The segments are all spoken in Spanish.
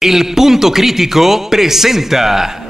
El punto crítico presenta.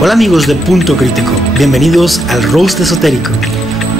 Hola amigos de Punto Crítico, bienvenidos al Roast Esotérico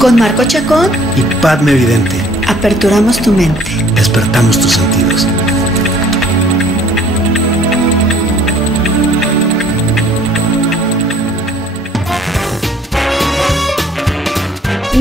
Con Marco Chacón, y Padme Evidente. aperturamos tu mente. Despertamos tus sentidos.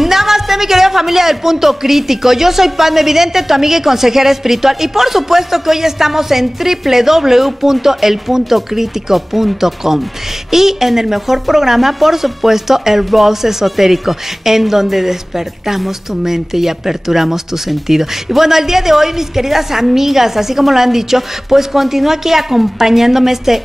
Namaste, mi querida familia del Punto Crítico. Yo soy Padme Evidente, tu amiga y consejera espiritual. Y por supuesto que hoy estamos en www.elpuntocritico.com. Y en el mejor programa, por supuesto, el Rose Esotérico, en donde despertamos tu mente y aperturamos tu sentido. Y bueno, el día de hoy, mis queridas amigas, así como lo han dicho, pues continúa aquí acompañándome este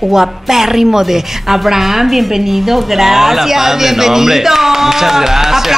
guapérrimo de Abraham. Bienvenido, gracias, Hola, bienvenido. muchas gracias, muchas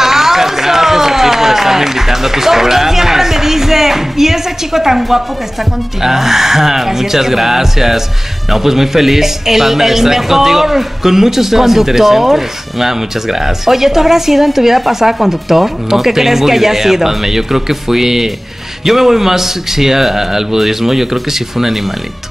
gracias a ti por estarme invitando a tus Como programas. siempre me dice, y ese chico tan guapo que está contigo. Ah, Así es muchas que, gracias. No, pues muy feliz El- de el estar aquí mejor contigo con muchos temas conductor. interesantes. Ah, muchas gracias. Oye, ¿tú habrás sido en tu vida pasada conductor? No ¿O qué crees tengo que haya idea, sido? Padme, Yo creo que fui. Yo me voy más sí, a- al budismo. Yo creo que sí fue un animalito.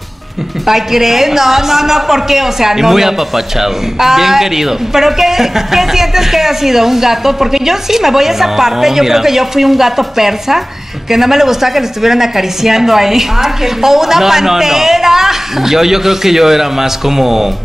Ay, ¿crees? No, no, no, ¿por qué? O sea, Y no. muy no. apapachado. bien Ay, querido. ¿Pero qué, qué sientes que haya sido? ¿Un gato? Porque yo sí me voy a esa No, parte. Yo mira. creo que yo fui un gato persa, que no me le gustaba que le estuvieran acariciando ahí. o una No, no, no. pantera. Yo, yo creo que yo era más como.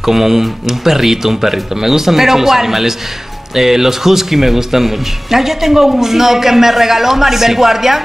Como un, un perrito, un perrito. Me gustan ¿Pero mucho los animales. Eh, los husky me gustan mucho. No, yo tengo uno que me regaló Maribel Sí. Guardia,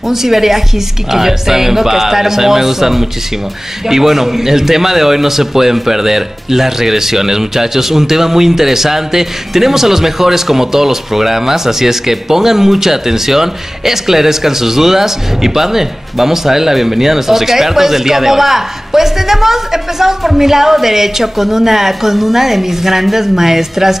un Siberia Husky que Ah, yo tengo, que está hermoso. A mí me gustan muchísimo. Yo y bueno, sí. el tema de hoy no se pueden perder las regresiones, muchachos. Un tema muy interesante. Tenemos a los mejores como todos los programas, así es que pongan mucha atención, esclarezcan sus dudas y Padme, vamos a darle la bienvenida a nuestros expertos pues, del día de ¿cómo hoy. va? Pues tenemos, empezamos por mi lado derecho con una, con una de mis grandes maestras,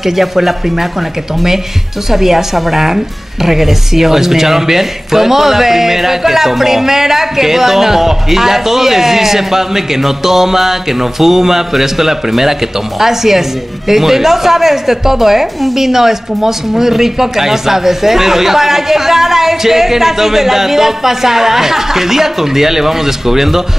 que ella fue la primera con la que tomé. Tú sabías, Abraham, regresión. ¿Lo escucharon bien? Fue ¿Cómo con la ves? primera Fue con que la tomó. primera que, Que tomó. Y ya todos les es. dice Padme que no toma, que no fuma, pero es con la primera que tomó. Así es. Y Muy y bien. no sabes de todo, ¿eh? Un vino espumoso muy rico que no sabes, ¿eh? Para como- llegar a este éxtasis de las vidas pasadas. que día con día le vamos descubriendo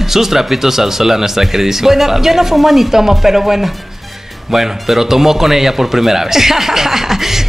sus trapitos al sol a nuestra queridísima Bueno, Padme. yo no fumo ni tomo, pero bueno. Bueno, pero tomó con ella por primera vez.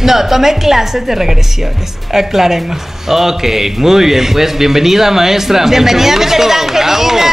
No, tomé clases de regresiones, aclaremos. ok, muy bien, pues bienvenida maestra. Bienvenida, mi querida. Angelina.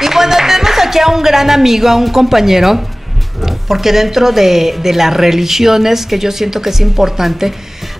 Y bueno, tenemos aquí a un gran amigo, a un compañero, porque dentro de, las religiones, que yo siento que es importante,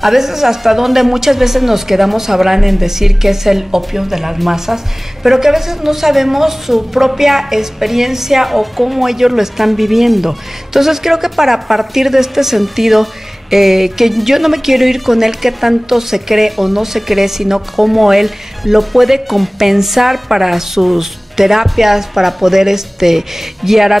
a veces hasta donde muchas veces nos quedamos sabrán en decir que es el opio de las masas, pero que a veces no sabemos su propia experiencia o cómo ellos lo están viviendo. Entonces creo que para partir de este sentido, eh, que yo no me quiero ir con él que tanto se cree o no se cree, sino cómo él lo puede compensar para sus terapias para poder este guiar a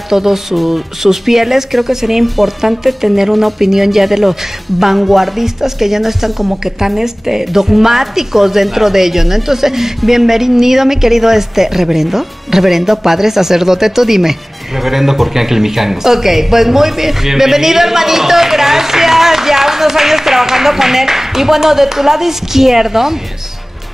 todos su- sus fieles creo que sería importante tener una opinión ya de los vanguardistas que ya no están como que tan este dogmáticos dentro de ello no entonces bienvenido mi querido este reverendo reverendo padre sacerdote tú dime Reverendo Jorge Ángel Mijangos. Ok, pues muy bien. Bienvenido, Bienvenido. hermanito, gracias. Ya unos años trabajando con él. Y bueno, de tu lado izquierdo.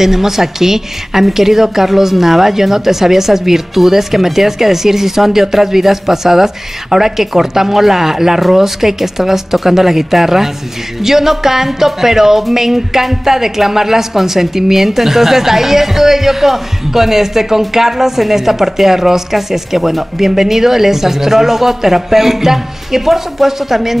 Tenemos aquí a mi querido Carlos Nava. Yo no te sabía esas virtudes que me tienes que decir si son de otras vidas pasadas. Ahora que cortamos la, la rosca y que estabas tocando la guitarra. Ah, sí, sí, sí. Yo no canto, pero me encanta declamarlas con sentimiento. Entonces ahí estuve yo con, con este, con Carlos en esta partida de roscas. Y es que bueno, bienvenido. Él es Muchas gracias. astrólogo, terapeuta y por supuesto también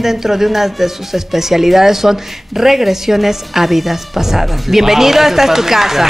dentro de una de sus especialidades son regresiones a vidas pasadas. Bienvenido, Wow, esta es tu padre. Casa.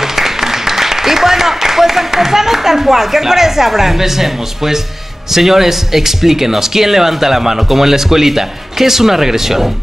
Y bueno, pues empezamos tal cual. ¿Qué Claro. parece, Abraham? Empecemos, pues. Señores, explíquenos. ¿Quién levanta la mano? Como en la escuelita. ¿Qué es una regresión?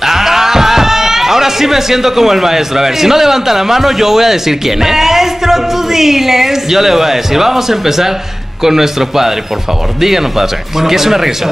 ¡Ah! Ahora sí me siento como el maestro. A ver, si no levanta la mano, yo voy a decir quién, ¿eh? Maestro, tú diles. Yo le voy a decir. Vamos a empezar con nuestro padre, por favor. Díganos, padre. ¿Qué es una regresión?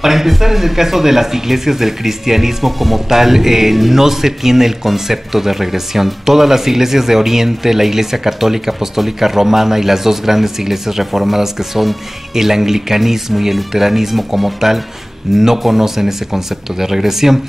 Para empezar, en el caso de las iglesias del cristianismo como tal, eh, no se tiene el concepto de regresión. Todas las iglesias de Oriente, la iglesia católica, apostólica romana y las dos grandes iglesias reformadas que son el anglicanismo y el luteranismo como tal, no conocen ese concepto de regresión.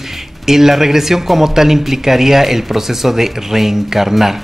Eh, la regresión como tal implicaría el proceso de reencarnar.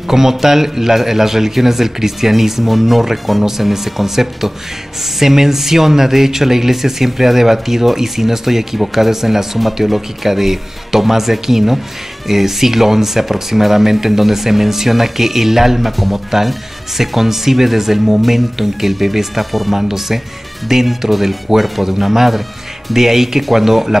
Como tal, la- las religiones del cristianismo no reconocen ese concepto. Se menciona, de hecho, la iglesia siempre ha debatido, y si no estoy equivocado, es en la Suma Teológica de Tomás de Aquino, eh, siglo XI aproximadamente, en donde se menciona que el alma como tal se concibe desde el momento en que el bebé está formándose dentro del cuerpo de una madre. De ahí que cuando la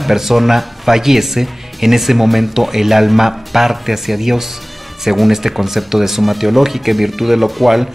persona fallece, en ese momento el alma parte hacia Dios, según este concepto de suma teológica, en virtud de lo cual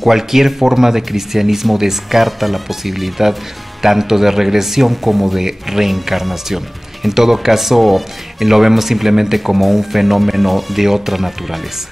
cualquier forma de cristianismo descarta la posibilidad tanto de regresión como de reencarnación. En todo caso, lo vemos simplemente como un fenómeno de otra naturaleza.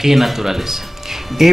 ¿Qué naturaleza?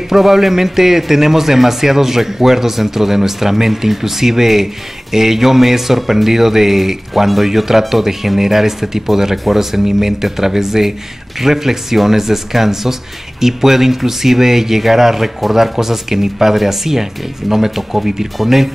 Probablemente tenemos demasiados recuerdos dentro de nuestra mente, inclusive eh, yo me he sorprendido de cuando yo trato de generar este tipo de recuerdos en mi mente a través de reflexiones, descansos y puedo inclusive llegar a recordar cosas que mi padre hacía, que no me tocó vivir con él.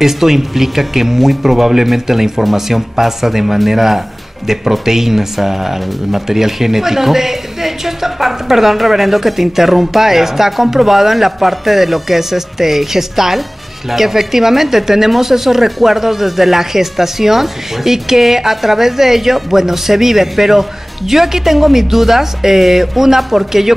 Esto implica que muy probablemente la información pasa de manera de proteínas a- al material genético. Bueno, de, de hecho esta parte, perdón reverendo que te interrumpa, Claro. está comprobado en la parte de lo que es este gestal. Claro. Que efectivamente tenemos esos recuerdos desde la gestación y que a través de ello, bueno, se vive. Pero yo aquí tengo mis dudas. eh, una, porque yo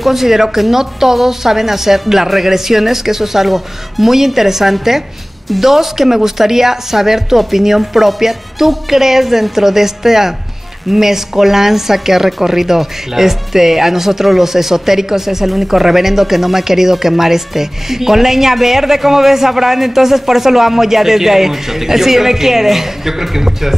considero que no todos saben hacer las regresiones, que eso es algo muy interesante. Dos, que me gustaría saber tu opinión propia. ¿Tú crees dentro de esta mezcolanza que ha recorrido Claro. este a nosotros los esotéricos es el único reverendo que no me ha querido quemar este con leña verde como ves Abraham entonces por eso lo amo ya Te desde ahí mucho, te Yo sí creo me que- quiere Yo creo que muchas,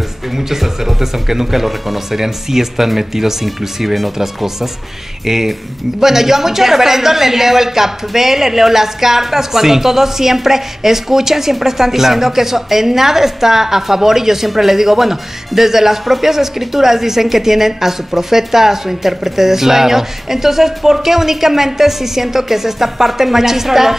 este, muchos sacerdotes, aunque nunca lo reconocerían, sí están metidos inclusive en otras cosas. Eh, Bueno, yo a muchos De reverendos les leo el capvel, les leo las cartas, cuando Sí. todos siempre escuchan, siempre están diciendo Claro. que eso en nada está a favor y yo siempre les digo, bueno, desde las propias escrituras dicen que tienen a su profeta, a su intérprete de Claro. sueños, entonces, ¿por qué únicamente si siento que es esta parte machista?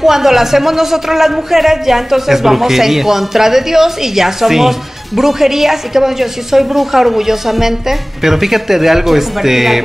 Cuando la hacemos nosotros las mujeres, ya entonces Es vamos en contra de Dios y ya somos Sí. Brujerías y que bueno, yo sí soy bruja orgullosamente. pero fíjate de algo, este,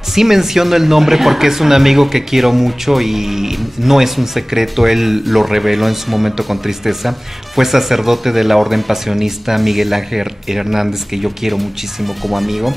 sí menciono el nombre porque es un amigo que quiero mucho y no es un secreto, él lo reveló en su momento con tristeza. Fue sacerdote de la orden pasionista Miguel Ángel Hernández, que yo quiero muchísimo como amigo.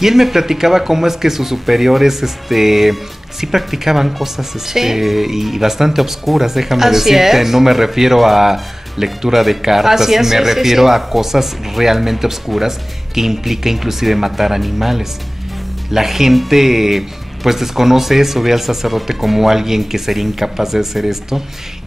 Y él me platicaba cómo es que sus superiores, este, sí practicaban cosas, este, y bastante obscuras, déjame Así decirte, es. no me refiero a lectura de cartas, es, me sí, refiero sí. a cosas realmente obscuras que implica inclusive matar animales. La gente pues desconoce eso, ve al sacerdote como alguien que sería incapaz de hacer esto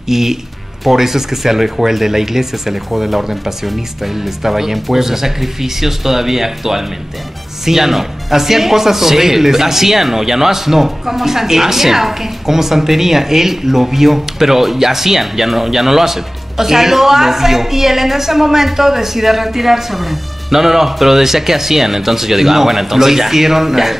y por eso es que se alejó él de la iglesia, se alejó de la orden pasionista, él estaba allá en O Puebla. sea, sacrificios todavía actualmente. Sí, Ya no. Hacían cosas Sí, horribles. hacían o ya no hacen. No, ¿Como santería o qué? como santería, él lo vio. Pero ya hacían, ya no, ya no lo hacen. O sea, Él lo hace vio. y él en ese momento decide retirarse, Abraham. No, no, no, pero decía que hacían, entonces yo digo, ah, No, bueno, entonces lo ya, hicieron. ya, eh,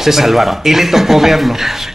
se bueno, salvaron. Él le tocó verlo.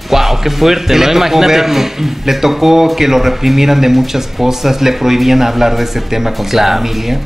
Wow, qué fuerte, Él ¿no? le tocó Imagínate. verlo. Le tocó que lo reprimieran de muchas cosas, le prohibían hablar de ese tema con Claro. su familia.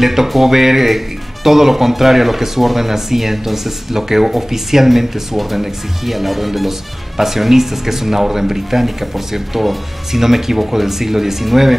Le tocó ver eh, todo lo contrario a lo que su orden hacía, entonces lo que oficialmente su orden exigía, la orden de los pasionistas, que es una orden británica, por cierto, si no me equivoco, del siglo XIX.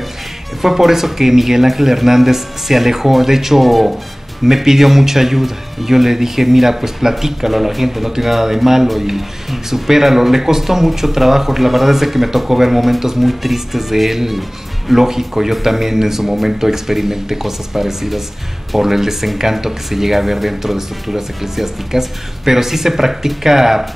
Fue por eso que Miguel Ángel Hernández se alejó, de hecho me pidió mucha ayuda y yo le dije, mira, pues platícalo a la gente, no tiene nada de malo y supéralo. Le costó mucho trabajo, la verdad es que me tocó ver momentos muy tristes de él. Lógico, yo también en su momento experimenté cosas parecidas por el desencanto que se llega a ver dentro de estructuras eclesiásticas, pero sí se practica,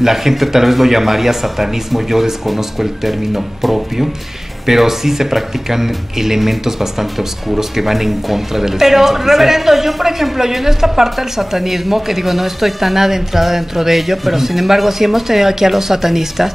la gente tal vez lo llamaría satanismo, yo desconozco el término propio, pero sí se practican elementos bastante oscuros que van en contra de la Pero, reverendo, yo, por ejemplo, yo en esta parte del satanismo, que digo, no estoy tan adentrada dentro de ello, pero sin embargo, sí hemos tenido aquí a los satanistas.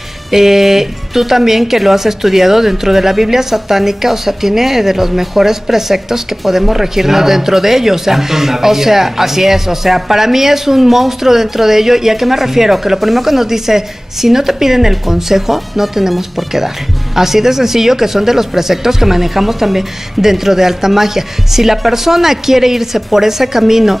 Eh, tú también que lo has estudiado dentro de la Biblia satánica, o sea, tiene de los mejores preceptos que podemos regirnos Claro. dentro de ello, o sea, o sea, también. así es, o sea, para mí es un monstruo dentro de ello. ¿Y a qué me refiero? Que lo primero que nos dice, si no te piden el consejo, no tenemos por qué dar. Así de sencillo que son de los preceptos que manejamos también dentro de alta magia. Si la persona quiere irse por ese camino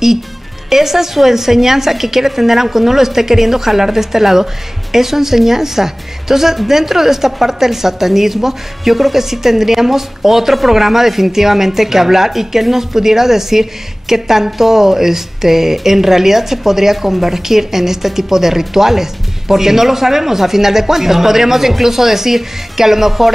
y esa es su enseñanza que quiere tener, aunque no lo esté queriendo jalar de este lado, es su enseñanza. Entonces, dentro de esta parte del satanismo, yo creo que sí tendríamos otro programa definitivamente que hablar y que él nos pudiera decir qué tanto este, en realidad se podría convertir en este tipo de rituales. Porque Sí. no lo sabemos a final de cuentas. no Podríamos incluso decir que a lo mejor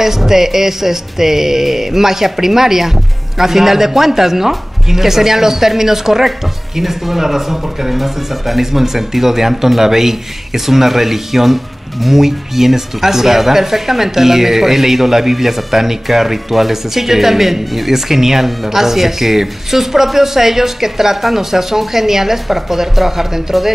este es este magia primaria, a final de cuentas, ¿no? Que serían los términos correctos. Tienes toda la razón porque además el satanismo en sentido de Anton LaVey es una religión muy bien estructurada. Así es, perfectamente, de Y eh, he leído la Biblia satánica, rituales. Sí, este, yo también. y Es genial, la verdad. Así es. que Sus propios sellos que tratan, o sea, son geniales para poder trabajar dentro de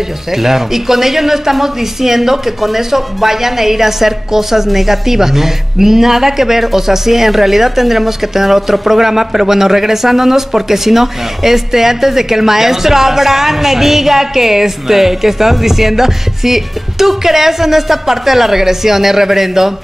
ellos. ¿eh? Claro. Y con ello no estamos diciendo que con eso vayan a ir a hacer cosas negativas. No. Nada que ver, o sea, sí, en realidad tendremos que tener otro programa, pero bueno, regresándonos, porque si no, este, antes de que el maestro no Abraham me diga que este, que estamos diciendo, si tú crees en esta parte de la regresión, ¿eh, reverendo?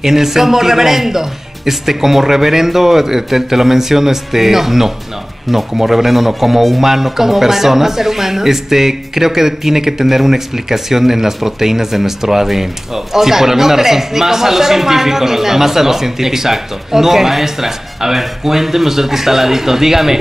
en el sentido. Como reverendo. Este, como reverendo, eh, te, te lo menciono, este, No. no. No. No, como reverendo no, como humano, como, Como humano, persona. como ser humano. Este, creo que tiene que tener una explicación en las proteínas de nuestro ADN. Oh. O sea, por alguna razón. Más a lo humano, científico nos vamos, Más a lo ¿no? científico. Exacto. No, maestra, a ver, cuénteme usted que está al ladito. Dígame,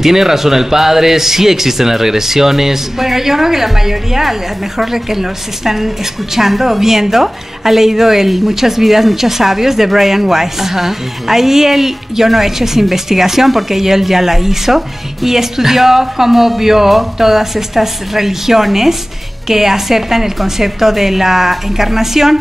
¿tiene razón el padre? ¿Sí existen las regresiones? Bueno, yo creo que la mayoría, a lo mejor de que nos están escuchando o viendo, ha leído el Muchas vidas, muchos sabios de Brian Weiss. Ajá. Ahí él, yo no he hecho esa investigación porque él ya la hizo y estudió cómo vio todas estas religiones que aceptan el concepto de la encarnación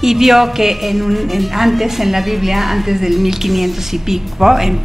y vio que en un, en- antes en la Biblia, antes del 1500 y pico, en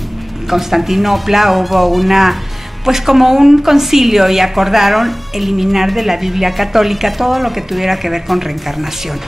Constantinopla hubo una pues como un concilio y acordaron eliminar de la Biblia católica todo lo que tuviera que ver con reencarnación.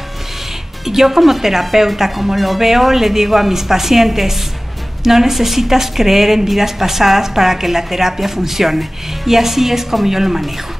Yo como terapeuta, como lo veo, le digo a mis pacientes, no necesitas creer en vidas pasadas para que la terapia funcione. Y así es como yo lo manejo.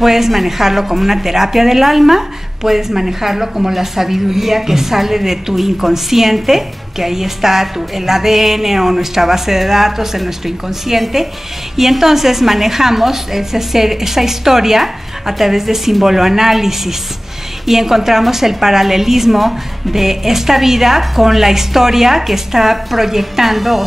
Puedes manejarlo como una terapia del alma, puedes manejarlo como la sabiduría que sale de tu inconsciente, que ahí está tu- el ADN o nuestra base de datos en nuestro inconsciente, y entonces manejamos ese esa historia a través de simboloanálisis y encontramos el paralelismo de esta vida con la historia que está proyectando o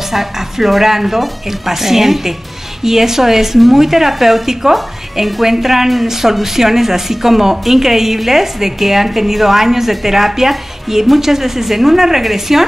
sea, aflorando el paciente. Y eso es muy terapéutico, encuentran soluciones así como increíbles de que han tenido años de terapia y muchas veces en una regresión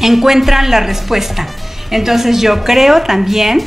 encuentran la respuesta. Entonces yo creo también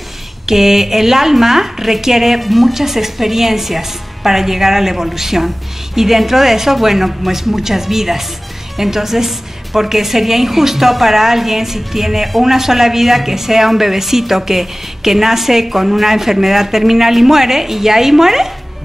que el alma requiere muchas experiencias para llegar a la evolución. Y dentro de eso, bueno, pues muchas vidas. Entonces, porque sería injusto para alguien si tiene una sola vida que sea un bebecito que, que nace con una enfermedad terminal y muere y ya ahí muere.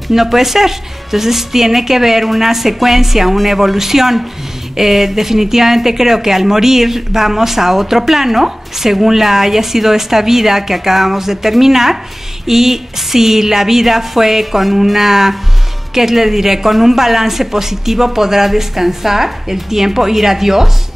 No puede ser. Entonces tiene que ver una secuencia, una evolución. Eh, definitivamente creo que al morir vamos a otro plano, según la haya sido esta vida que acabamos de terminar, y si la vida fue con una, ¿qué le diré? Con un balance positivo podrá descansar el tiempo, ir a Dios,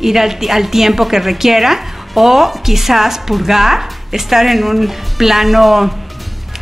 ir al, al tiempo que requiera, o quizás purgar, estar en un plano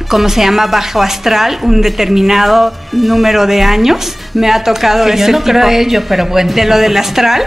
como se llama bajo astral, un determinado número de años. Me ha tocado Que yo ese no tipo creo ello, pero bueno. de lo del astral.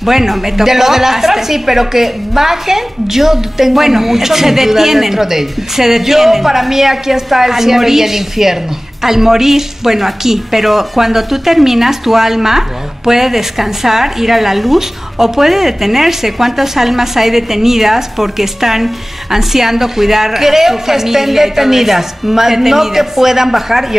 Bueno, me tocó De lo del astral, sí, pero que bajen, yo tengo Bueno, mucho se detienen, dentro de ello. se detienen. Yo, para mí, aquí está el Al cielo y el infierno. Al morir, bueno, aquí, pero cuando tú terminas, tu alma puede descansar, ir a la luz o puede detenerse. ¿Cuántas almas hay detenidas porque están ansiando cuidar a Creo su que familia estén detenidas, no que puedan bajar, y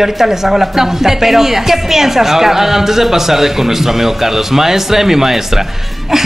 ahorita les hago la pregunta. pero. ¿qué piensas, Ahora, Carlos? antes de pasar de con nuestro amigo Carlos, maestra de mi maestra,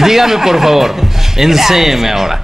dígame por favor, enséñeme ahora.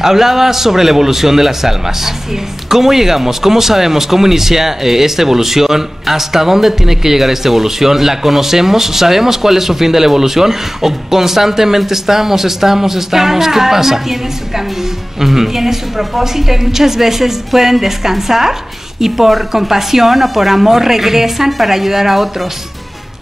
Hablaba sobre la evolución de las almas. Así es. ¿Cómo llegamos? ¿Cómo sabemos? ¿Cómo inicia eh, esta evolución? ¿Hasta dónde tiene que llegar esta evolución? ¿La conocemos? ¿Sabemos cuál es su fin de la evolución? ¿O constantemente estamos, estamos, estamos? Cada ¿Qué alma pasa? tiene su camino, tiene su propósito y muchas veces pueden descansar y por compasión o por amor regresan para ayudar a otros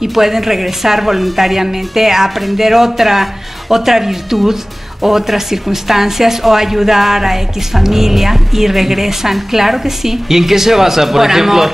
y pueden regresar voluntariamente a aprender otra otra virtud, otras circunstancias o ayudar a X familia y regresan, claro que sí. ¿Y en qué se basa? Por, Por ejemplo, amor.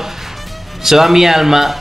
se va mi alma,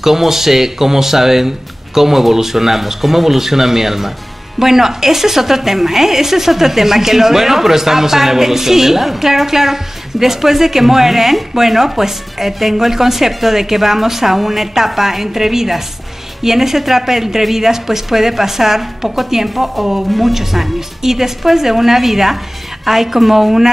¿cómo sé, cómo saben cómo evolucionamos? ¿Cómo evoluciona mi alma? Bueno, ese es otro tema, ¿eh? Ese es otro tema que lo Bueno, veo pero estamos en la evolución Sí, del alma. claro, claro. Después de que mueren, bueno, pues eh, tengo el concepto de que vamos a una etapa entre vidas. Y en esa etapa entre vidas, pues puede pasar poco tiempo o muchos años. Y después de una vida, hay como una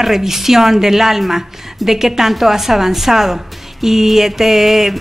revisión del alma, de qué tanto has avanzado. Y eh, te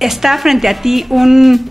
está frente a ti un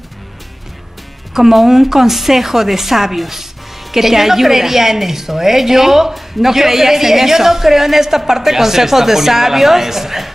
como un consejo de sabios que, Que te yo no creería en eso, ¿eh? Yo ¿Eh? No yo en yo no creo en esta parte de Ya consejos de sabios.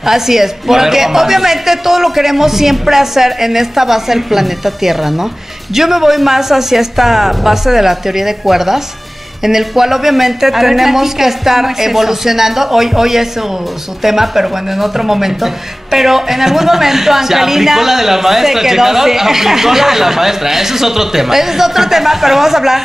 Así es, porque ver, obviamente todo lo queremos siempre hacer en esta base del planeta Tierra, ¿no? Yo me voy más hacia esta base de la teoría de cuerdas. En el cual obviamente A ver, tenemos platica, que estar ¿cómo es eso? evolucionando. Hoy, hoy es su, su tema, pero bueno, en otro momento. Pero en algún momento Se Angelina aplicó la de la maestra, se quedó, ¿checaron? sí. Aplicó la de la maestra, ese es otro tema. Ese es otro tema, pero vamos a hablar.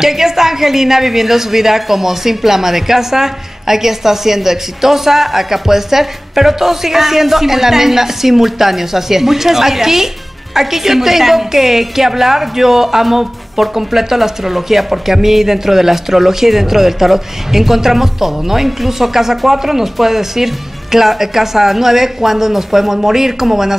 Que aquí está Angelina viviendo su vida como simple ama de casa. Aquí está siendo exitosa, acá puede ser, pero todo sigue Ah, siendo en la misma simultáneos, así es. Muchas aquí, aquí yo tengo que, que hablar. Yo amo por completo la astrología, porque a mí dentro de la astrología y dentro del tarot encontramos todo, ¿no? Incluso casa 4 nos puede decir eh, casa 9 cuándo nos podemos morir, cómo van a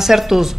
ser tus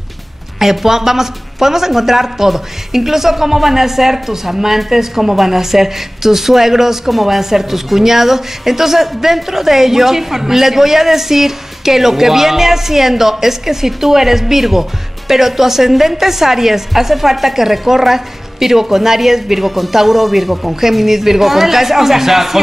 eh, po- vamos, podemos encontrar todo, incluso cómo van a ser tus amantes, cómo van a ser tus suegros, cómo van a ser tus cuñados. Entonces, dentro de ello, les voy a decir que lo que Wow. viene haciendo es que si tú eres Virgo, pero tu ascendente es Aries, hace falta que recorras Virgo con Aries, Virgo con Tauro, Virgo con Géminis, Virgo con las Cáncer, o sea,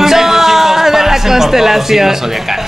O sea, toda la constelación.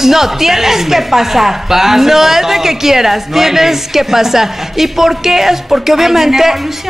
No, tienes que pasar. Pasen no es de que quieras, No tienes que pasar. ¿Y por qué es? Porque obviamente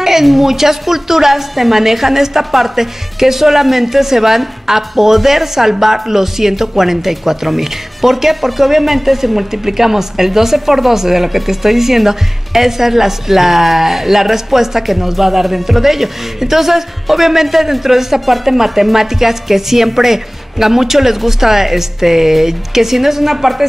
en muchas culturas te manejan esta parte que solamente se van a poder salvar los 144 mil. ¿Por qué? Porque obviamente si multiplicamos el 12 por 12 de lo que te estoy diciendo, esa es las- la, la respuesta que nos va a dar dentro de ello. Entonces, obviamente dentro de esta parte matemáticas que siempre a muchos les gusta, este, que si no es una parte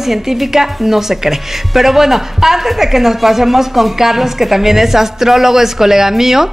científica, no se cree. Pero bueno, antes de que nos pasemos con Carlos, que también es astrólogo, es colega mío,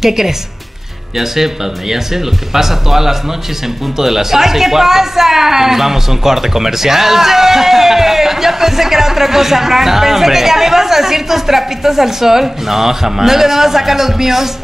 ¿qué crees? Ya sé, Padme, ya sé lo que pasa todas las noches en punto de las 6 ¡Ay, qué cuarto. pasa! Vamos a un corte comercial. ¡Sí! Yo pensé que era otra cosa, Frank. No, pensé hombre. que ya me ibas a decir tus trapitos al sol. No, jamás. No, que no vas a sacar los míos.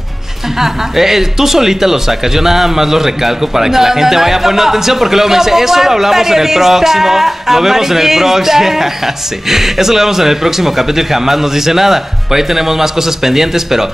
Eh, eh, tú solita los sacas, yo nada más los recalco para que No, la no, gente no, vaya poniendo como- atención porque luego me dice, eso lo hablamos en el próximo, lo vemos en el próximo. sí, eso lo vemos en el próximo capítulo y jamás nos dice nada. Por ahí tenemos más cosas pendientes, pero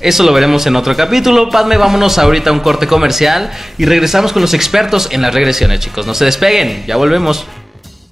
eso lo veremos en otro capítulo. Padme, vámonos ahorita a un corte comercial y regresamos con los expertos en las regresiones, chicos. No se despeguen, ya volvemos.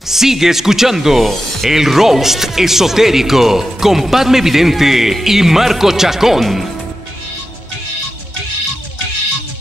Sigue escuchando el roast esotérico con Padme Vidente y Marco Chacón.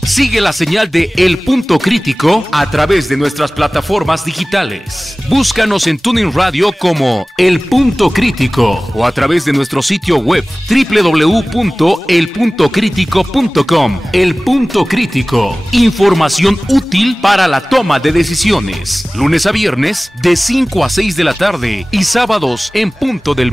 Sigue la señal de El Punto Crítico a través de nuestras plataformas digitales. Búscanos en Tuning Radio como El Punto Crítico o a través de nuestro sitio web www.elpuntocrítico.com. El Punto Crítico. Información útil para la toma de decisiones. Lunes a viernes de 5 a 6 de la tarde y sábados en punto del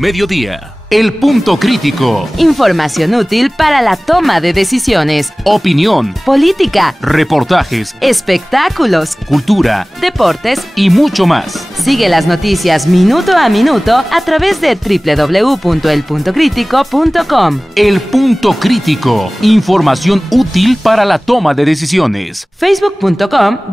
mediodía. El Punto Crítico. Información útil para la toma de decisiones. Opinión, Política, reportajes, espectáculos, cultura deportes. y mucho más. Sigue las noticias minuto a minuto a través de www.elpuntocrítico.com. El Punto Crítico. Información útil para la toma de decisiones. Facebook.com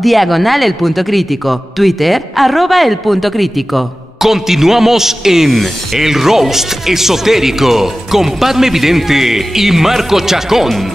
diagonal el punto crítico. Twitter arroba el punto crítico. Continuamos en El Roast Esotérico con Padme Vidente y Marco Chacón.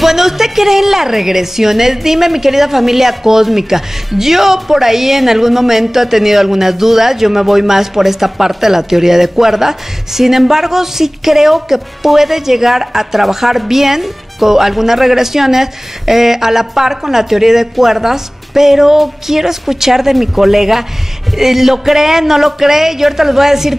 Bueno, ¿usted cree en las regresiones? Dime, mi querida familia cósmica. Yo por ahí en algún momento he tenido algunas dudas. Yo me voy más por esta parte de la teoría de cuerdas. Sin embargo, sí creo que puede llegar a trabajar bien con algunas regresiones eh, a la par con la teoría de cuerdas. Pero quiero escuchar de mi colega, eh, ¿lo cree, no lo cree? Yo ahorita les voy a decir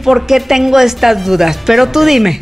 por qué tengo estas dudas. Pero tú dime.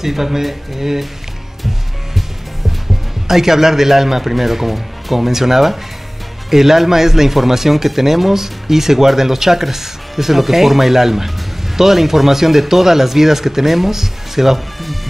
Sí, Padme, eh, hay que hablar del alma primero, como, como mencionaba. El alma es la información que tenemos y se guarda en los chakras. Eso es lo que forma el alma. Toda la información de todas las vidas que tenemos se va,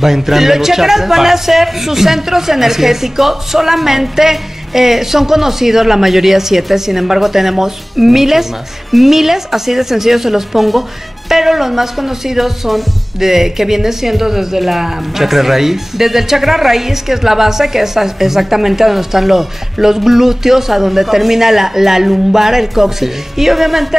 va entrando en Los los chakras chakras. van a ser sus centros energéticos, solamente eh, son conocidos la mayoría siete, sin embargo tenemos miles, más. miles, así de sencillo se los pongo, pero los más conocidos son de que viene siendo desde la Chakra raíz. desde el chakra raíz, que es la base, que es exactamente donde están los, los glúteos, a donde termina la, la lumbar, el coxis. Y obviamente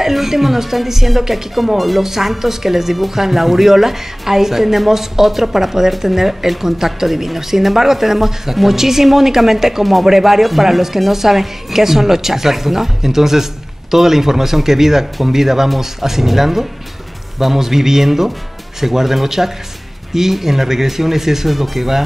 el último nos están diciendo que aquí como los santos que les dibujan la aureola, ahí Exacto. tenemos otro para poder tener el contacto divino. Sin embargo, tenemos muchísimo únicamente como brevario para los que no saben qué son los chakras, Exacto. ¿no? Entonces, toda la información que vida con vida vamos asimilando, vamos viviendo, se guarda en los chakras. Y en las regresiones eso es lo que va,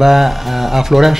va a, aflorar.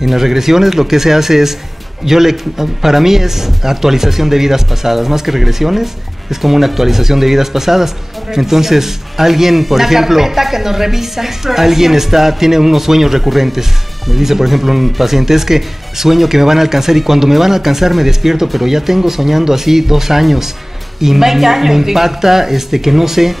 En las regresiones lo que se hace es, yo le, para mí es actualización de vidas pasadas, más que regresiones, es como una actualización de vidas pasadas. Entonces, alguien, por Una ejemplo, carpeta que nos revisa. alguien está tiene unos sueños recurrentes. Me dice, por ejemplo, un paciente, es que sueño que me van a alcanzar y cuando me van a alcanzar me despierto, pero ya tengo soñando así dos años y me, 20 años, me digo. impacta este que no sé.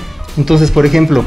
Entonces, por ejemplo,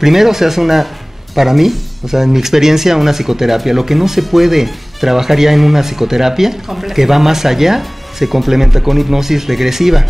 primero se hace una, para mí, o sea, en mi experiencia, una psicoterapia. Lo que no se puede trabajar ya en una psicoterapia, que va más allá, se complementa con hipnosis regresiva.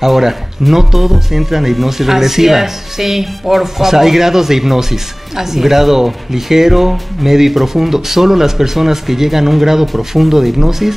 Ahora, no todos entran a hipnosis regresiva. Así es, sí, por favor. O sea, hay grados de hipnosis. Así un es. grado ligero, medio y profundo. Solo las personas que llegan a un grado profundo de hipnosis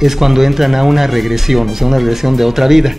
es cuando entran a una regresión, o sea, una regresión de otra vida.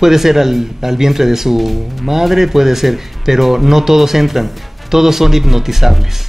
Puede ser al, al vientre de su madre, puede ser, pero no todos entran. Todos son hipnotizables.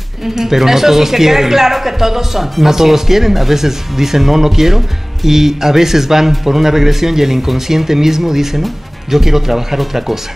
Pero no Eso todos sí, que quieren. quede claro que todos son. No Así todos es. quieren, a veces dicen no, no quiero, y a veces van por una regresión y el inconsciente mismo dice no, yo quiero trabajar otra cosa.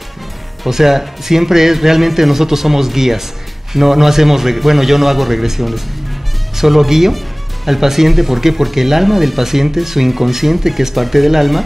O sea, siempre es, realmente nosotros somos guías, no, no hacemos, bueno, yo no hago regresiones, solo guío al paciente, ¿por qué? Porque el alma del paciente, su inconsciente, que es parte del alma,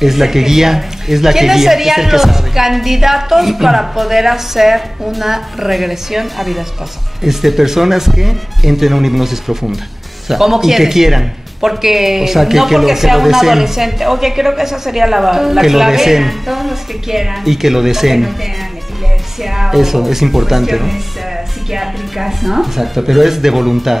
es la que guía, es la que ¿Quiénes guía, es serían que los sabe. candidatos para poder hacer una regresión a vidas pasadas? Este, personas que entren a una hipnosis profunda. O sea, ¿Cómo y que quiénes? quieran. Porque O sea, que- no que lo- porque que sea lo un deseen. adolescente. Oye, creo que esa sería la, Todos la Que los lo clave. deseen. todos los que quieran. Y que lo O deseen. que no tengan epilepsia. o Eso, es importante, ¿no? eh, psiquiátricas, ¿no? Exacto, pero es de voluntad.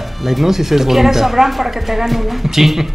La hipnosis es ¿Tú quieres, voluntad. Abraham, para que te hagan una? Sí.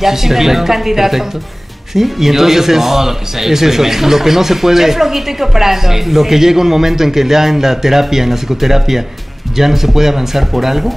Ya Sí, sí, tienen un perfecto, candidato. Perfecto. Sí, y Yo- entonces yo es, todo lo que sea, es eso, lo que no se puede, flojito y que operando. Sí. lo que llega un momento en que ya en la terapia, en la psicoterapia, ya no se puede avanzar por algo,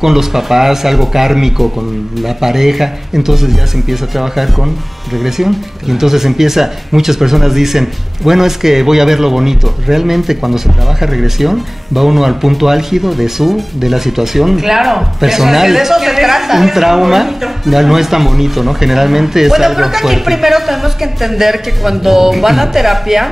con los papás, algo kármico, con la pareja, entonces ya se empieza a trabajar con regresión. Y entonces empieza, muchas personas dicen, bueno, es que voy a ver lo bonito. Realmente cuando se trabaja regresión, va uno al punto álgido de su, de la situación Claro. personal. De eso se trata. un trauma ya no es tan bonito, ¿no? Generalmente es Bueno, algo creo que aquí fuerte. primero tenemos que entender que cuando van a terapia,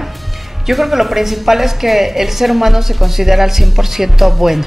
yo creo que lo principal es que el ser humano se considera al 100% bueno,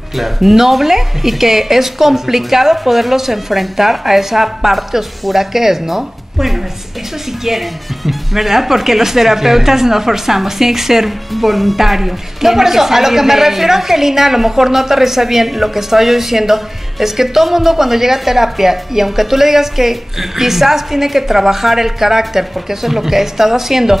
Claro. noble y que es complicado poderlos enfrentar a esa parte oscura que es, ¿no? Bueno, es- eso sí quieren, ¿verdad? Porque los terapeutas no forzamos, tiene que ser voluntario. No, por eso, a lo que me refiero, ellos. Angelina, a lo mejor no aterriza bien lo que estaba yo diciendo, es que todo mundo cuando llega a terapia, y aunque tú le digas que quizás tiene que trabajar el carácter, porque eso es lo que ha estado haciendo,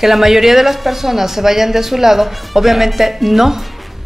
que la mayoría de las personas se vayan de su lado, obviamente no.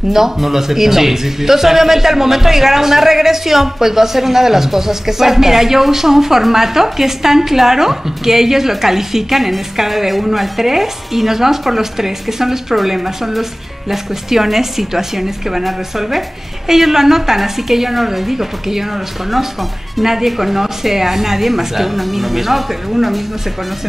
No, No lo aceptan y no. Entonces, Exacto, obviamente, al momento de llegar a una regresión, pues va a ser una de las cosas que Pues salta. mira, yo uso un formato que es tan claro que ellos lo califican en escala de 1 al 3 y nos vamos por los 3, que son los problemas, son los, las cuestiones, situaciones que van a resolver. Ellos lo anotan, así que yo no lo digo porque yo no los conozco. Nadie conoce a nadie más Claro, que uno mismo, uno mismo. ¿no? Pero uno mismo se conoce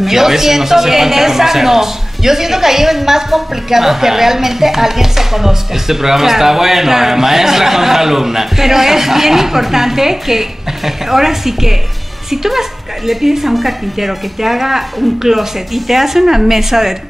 mejor. a Yo veces siento que en esa no. Yo siento que ahí es más complicado Ajá. que realmente alguien se conozca. Este programa Claro, está bueno, claro. maestra contra alumna. Pero es bien importante que ahora sí que si tú vas, le pides a un carpintero que te haga un closet y te hace una mesa de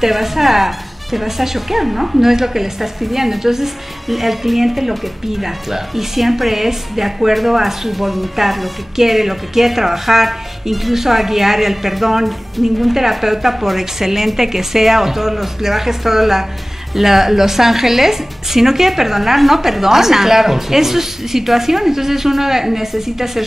te vas a te vas a choquear, ¿no? No es lo que le estás pidiendo. Entonces, el cliente lo que pida Claro. y siempre es de acuerdo a su voluntad, lo que quiere, lo que quiere trabajar, incluso a guiar el perdón. Ningún terapeuta, por excelente que sea, o todos los, le bajes toda la, la- los ángeles, si no quiere perdonar, no perdona. Ah, sí, claro. Es su situación, entonces uno necesita ser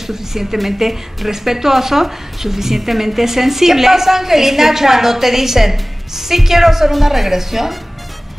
suficientemente respetuoso, suficientemente ¿Qué sensible. pasa, Angelina, escuchar- cuando te dicen, sí quiero hacer una regresión,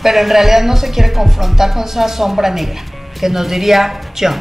pero en realidad no se quiere confrontar con esa sombra negra, que nos diría John?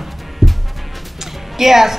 ¿Qué haces?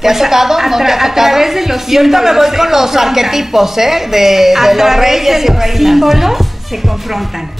¿Te Pues ha a- tocado? a ¿No te ha a tocado? través de los y ahorita me símbolos voy con los confrontan. arquetipos, ¿eh? De, a de los reyes de y los reinas. símbolos se confrontan.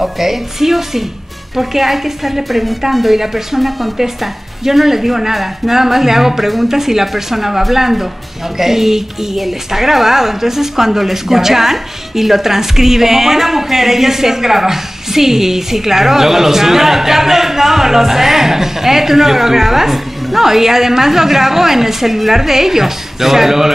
Ok. Sí o sí, porque hay que estarle preguntando y la persona contesta. Yo no le digo nada, nada más le hago preguntas y la persona va hablando. Ok. Y, y él está grabado, entonces cuando lo escuchan y lo transcriben. Como buena mujer, ella sí dice- los graba. Sí, sí, claro. Luego lo los suben a internet. no, lo sé. ¿Eh? ¿Tú no lo grabas? No, y además lo grabo en el celular de ellos. Luego, O sea, luego lo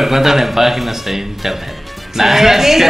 encuentran en páginas de internet. Nah, Sí,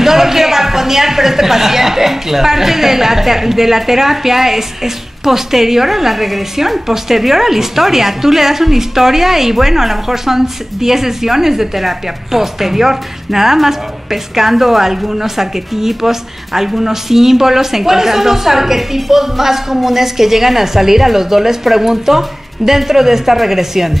no. lo quiero balconear, pero este paciente. Parte de la, te- de la terapia es, es posterior a la regresión, posterior a la historia. Tú le das una historia y bueno, a lo mejor son s- 10 sesiones de terapia posterior, nada más pescando algunos arquetipos, algunos símbolos, ¿Cuáles son los arquetipos más comunes que llegan a salir? A los dos les pregunto dentro de estas regresiones.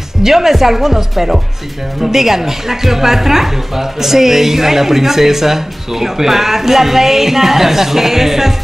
Yo me sé algunos, pero Sí, claro, no, díganme. pues, ¿La Cleopatra? Cleopatra, Sí. la reina, la princesa. Cleopatra, La reina. princesas,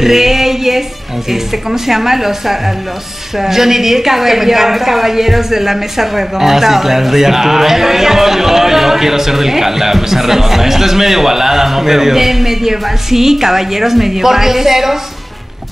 reyes, Así este, ¿cómo se llama? Los, a- los ah, Johnny Depp, que me caballeros, caballeros de la mesa redonda. Ah, sí, claro, Rey Arturo. Ay, yo, yo, yo quiero ser del ¿Eh? la mesa redonda. Esta es medio balada, ¿no? Pero Medio. De medieval, sí, caballeros Por medievales. dioseros.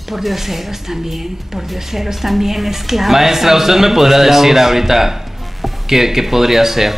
Por dioseros también, por dioseros también, esclavos. Maestra, ¿usted me podría decir ahorita qué, qué podría ser?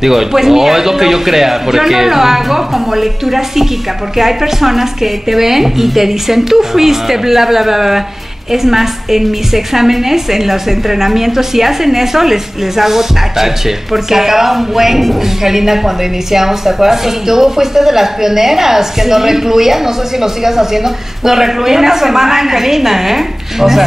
Digo, Pues o mira, es lo que yo crea, porque... Yo no lo hago como lectura psíquica, porque hay personas que te ven y te dicen, tú fuiste, Ah. bla, bla, bla, bla. Es más, en mis exámenes, en los entrenamientos, si hacen eso, les, les hago tache. Tache. Porque acaba un buen, Angelina, cuando iniciamos, ¿te acuerdas? Sí. Pues tú fuiste de las pioneras que Sí. nos recluían, no sé si lo sigas haciendo, nos recluían Una una semana, semana. Angelina, ¿eh? una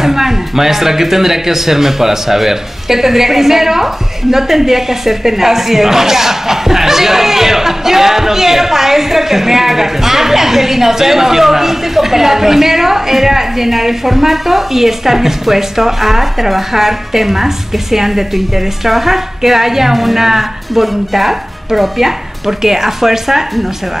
semana. Maestra, ¿qué tendría que hacerme para saber? ¿qué tendría Primero, no tendría que hacerte nada. Así es, Ah, sí, no quiero, yo ya no quiero, quiero. maestra que me haga. Habla, Angelina, o sea, poquito y Lo primero era llenar el formato y estar dispuesto a trabajar temas que sean de tu interés trabajar, que haya una voluntad propia, porque a fuerza no se va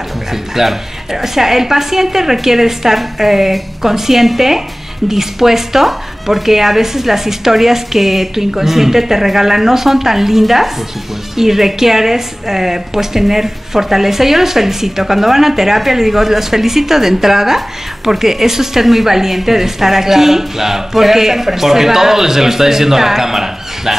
a lograr. Sí, claro. O sea, el paciente requiere estar eh, consciente, dispuesto, porque a veces las historias que tu inconsciente te regala no son tan lindas Por y requieres eh, pues tener fortaleza. Yo los felicito. Cuando van a terapia les digo, los felicito de entrada porque es usted muy valiente de estar aquí. Claro, claro. Porque, se Porque va todo se lo está diciendo a la cámara. Nah.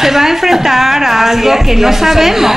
Se va a enfrentar a algo es, que no sabemos.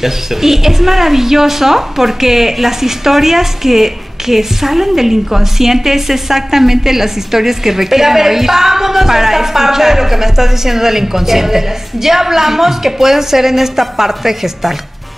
se Y es maravilloso porque las historias que, que salen del inconsciente es exactamente las historias que Pero requieren a ver, oír vámonos para a esta parte escuchar. de lo que me estás diciendo del inconsciente. Ya hablamos que pueden ser en esta parte gestal.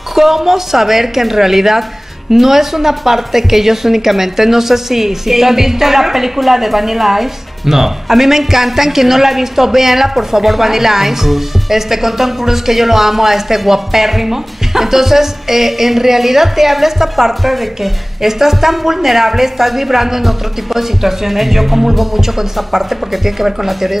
¿Cómo saber que en realidad no es una parte que ellos únicamente, no sé si, si ¿Que tú has visto la película de Vanilla Ice? No. A mí me encantan, quien no la ha visto, véanla por favor, Vanilla Tom Ice. Cruise. Este, con Tom Cruise, que yo lo amo a este guapérrimo. Entonces, eh, en realidad te habla esta parte de que estás tan vulnerable, estás vibrando en otro tipo de situaciones. Yo comulgo mucho con esta parte porque tiene que ver con la teoría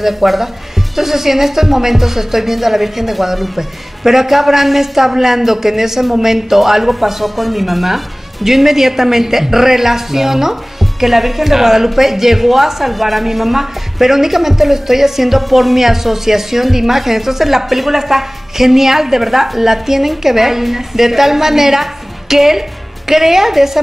de cuerda. Entonces, si en estos momentos estoy viendo a la Virgen de Guadalupe, pero acá Abraham me está hablando que en ese momento algo pasó con mi mamá, yo inmediatamente relaciono que la Virgen de. Guadalupe llegó a salvar a mi mamá, pero únicamente lo estoy haciendo por mi asociación de imágenes. Entonces la película está genial, de verdad, la tienen que ver de tal manera que él crea de esa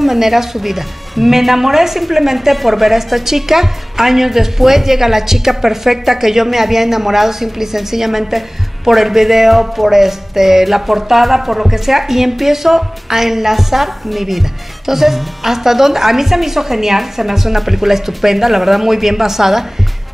manera su vida. Me enamoré simplemente por ver a esta chica. Años después llega la chica perfecta que yo me había enamorado simple y sencillamente por el video, por este, la portada, por lo que sea, y empiezo a enlazar mi vida. Entonces, hasta dónde, a mí se me hizo genial, se me hace una película estupenda, la verdad muy bien basada,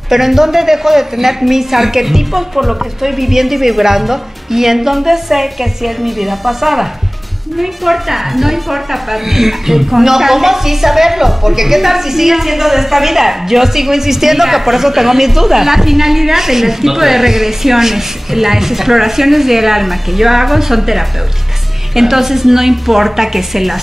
pero en dónde dejo de tener mis arquetipos por lo que estoy viviendo y vibrando, y en dónde sé que sí es mi vida pasada. No importa, no importa, Pati. No, ¿cómo así saberlo? Porque qué tal si sigue siendo de esta vida. Yo sigo insistiendo Mira, que por eso tengo mis dudas. La finalidad del tipo de regresiones, las exploraciones del alma que yo hago son terapéuticas. Entonces no importa que se las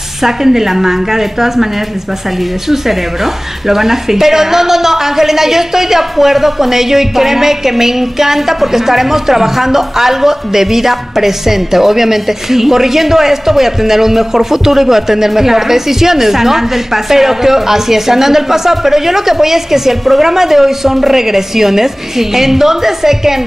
saquen de la manga, de todas maneras les va a salir de su cerebro, lo van a filtrar. Pero no, no, no, Angelina, yo estoy de acuerdo con ello y créeme que me encanta porque estaremos trabajando algo de vida presente. Obviamente, Sí. corrigiendo esto voy a tener un mejor futuro y voy a tener mejor Claro, decisiones, ¿no? sanando el pasado, Pero que así es, sanando el pasado. Pero yo lo que voy es que si el programa de hoy son regresiones, Sí. ¿en dónde sé que en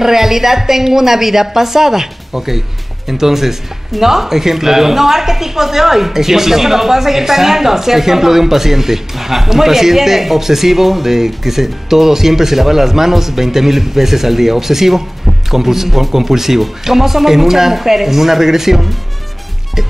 realidad tengo una vida pasada? Ok, entonces, ¿No? ejemplo Claro. de un, No arquetipos de hoy. Ejemplo. seguir ejemplo de un paciente. Un Muy paciente obsesivo de que se, todo siempre se lava las manos 20 mil veces al día. Obsesivo, compuls- compulsivo. Como somos en muchas una, mujeres. En una regresión,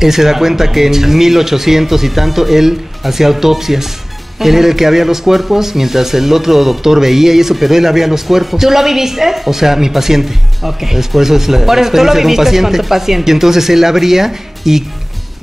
él se da cuenta que en 1800 y tanto él hacía autopsias. Él era el que abría los cuerpos, mientras el otro doctor veía y eso, pero él abría los cuerpos. ¿Tú lo viviste? O sea, mi paciente. Ok. Es por eso es la Por eso tú lo experiencia de un viviste paciente. con tu paciente. Y entonces él abría y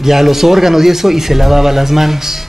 ya los órganos y eso y se lavaba las manos.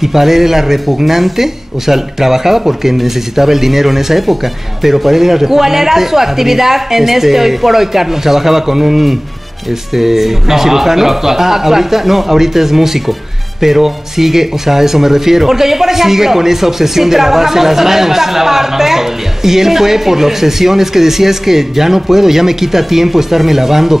Y para él era repugnante, o sea, trabajaba porque necesitaba el dinero en esa época, pero para él era repugnante. ¿Cuál era su abrir, actividad en este hoy por hoy, Carlos? Trabajaba con un este No, cirujano. ah, actual. Ah, Actual. ahorita no, ahorita es músico, pero sigue, o sea, a eso me refiero. Porque yo, por ejemplo, sigue con esa obsesión si de lavarse las manos. parte-. Y él fue por la obsesión, es que decía, es que ya no puedo, ya me quita tiempo estarme lavando,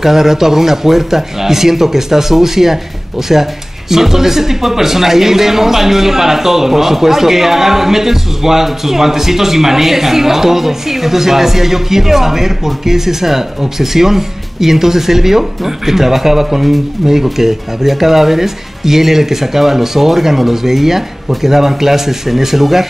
cada rato abro una puerta Claro. y siento que está sucia, o sea... y Son todo entonces ese tipo de personas ahí que usan vemos un pañuelo para todo, ¿no? Por supuesto. Que agarran- meten sus, guan- sus guantecitos y manejan, Obsesivo. ¿no? todo. Entonces Wow. él decía, yo quiero saber por qué es esa obsesión. Y entonces él vio ¿no? que trabajaba con un médico que abría cadáveres y él era el que sacaba los órganos, los veía, porque daban clases en ese lugar.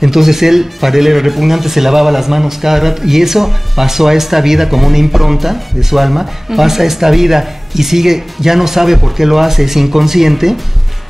Entonces él, para él era repugnante, se lavaba las manos cada rato y eso pasó a esta vida como una impronta de su alma, pasa a esta vida y sigue, ya no sabe por qué lo hace, es inconsciente,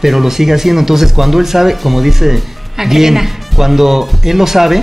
pero lo sigue haciendo. Entonces cuando él sabe, como dice Angelina. bien, cuando él lo sabe,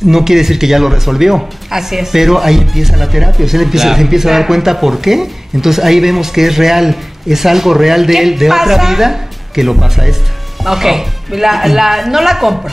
no quiere decir que ya lo resolvió. Así es. Pero ahí empieza la terapia, o sea, él empieza, Claro. se empieza a dar cuenta por qué. Entonces ahí vemos que es real, es algo real de ¿Qué él, de otra vida, que lo pasa a esta. Ok, la, la- no la compro.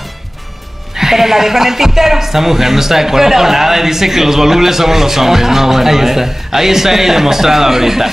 Pero la dejo en el tintero. Esta mujer no está de acuerdo Pero- con nada y dice que los volubles somos los hombres. No, bueno. Ahí eh. está. Ahí está ahí demostrado ahorita.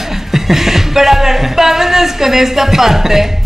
Pero a ver, vámonos con esta parte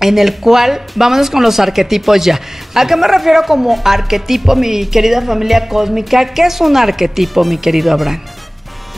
en el cual, vámonos con los arquetipos ya. ¿A qué me refiero como arquetipo, mi querida familia cósmica? ¿Qué es un arquetipo, mi querido Abraham?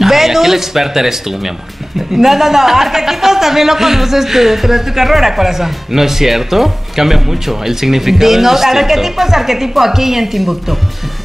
Ay, aquí la Venus. experta eres tú, mi amor. No, no, no, arquetipos también lo conoces tú de tu carrera, corazón. ¿No es cierto? Cambia mucho. El significado Dinos, arquetipo es arquetipo aquí y en Timbuktu.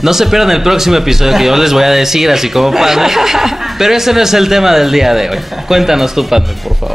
No se pierdan el próximo episodio que yo les voy a decir, así como Padme. Pero ese no es el tema del día de hoy. Cuéntanos tú, Padme, por favor.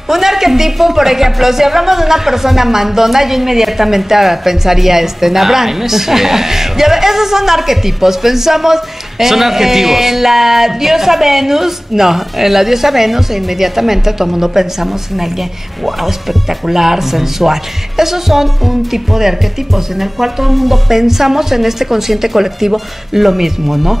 Un arquetipo, por ejemplo, si hablamos de una persona mandona, yo inmediatamente pensaría este, en Abraham. No es esos son arquetipos. Pensamos en, Son adjetivos. en la diosa Venus. No, en la diosa Venus e inmediatamente todo el mundo pensamos en alguien, wow, espectacular, sensual. Esos son un tipo de arquetipos en el cual todo el mundo pensamos en este consciente colectivo lo mismo, ¿no?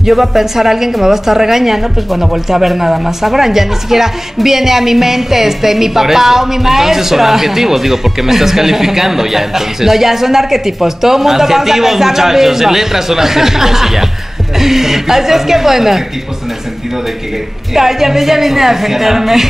Yo voy a pensar a alguien que me va a estar regañando, pues bueno, volteé a ver nada más a Abraham. Ya ni siquiera viene a mi mente este mi papá eso. o mi Entonces son maestro. adjetivos, digo, porque me estás calificando ya, entonces. No, ya son arquetipos. Todo el mundo adjetivos, vamos a pensar lo muchachos. mismo. En letras son adjetivos y ya. Así es que bueno. Arquetipos en el sentido de que. eh, Ay, ya, ya vine a defenderme.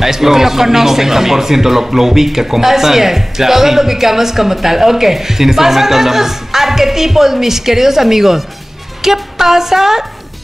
Ah, es Lo, porque lo es conoce. amigo mío. 90% lo, lo ubica como Así tal. es, Claro. todos Sí. lo ubicamos como tal. Ok. Sí, este Pasando a estos arquetipos, mis queridos amigos, ¿qué pasa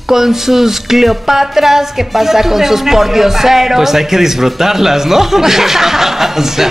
con sus Cleopatras? ¿Qué pasa con sus pordioseros? Pues hay que disfrutarlas, ¿no? o sea,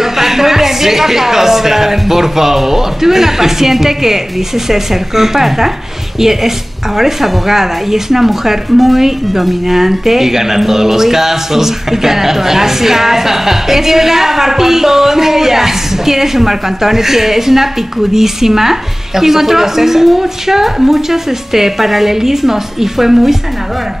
Muy bien, sí, bien bajado, o sea, Abraham. por favor. Tuve una paciente que dice ser Cleopatra y es ahora es abogada y es una mujer muy dominante Y gana todos los casos. y gana todos los Así es. casos. Y tiene a Marco Antonio. Tiene su Marco Antonio, tiene- es una picudísima y encontró mucha- muchos este, paralelismos y fue muy sanadora.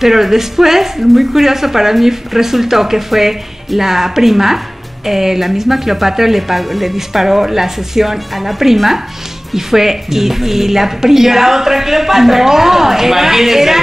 Pero después, muy curioso para mí, resultó que fue la prima, eh, la misma Cleopatra le, pagó- le disparó la sesión a la prima y fue, y, y la prima... Y era otra Cleopatra. No, era,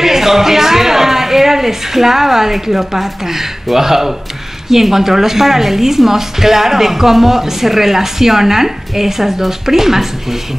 la esclava, era la esclava de Cleopatra Wow. y encontró los paralelismos Claro. de cómo se relacionan esas dos primas.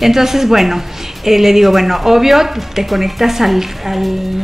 Entonces, bueno, eh, le digo, bueno, obvio, te conectas al, al-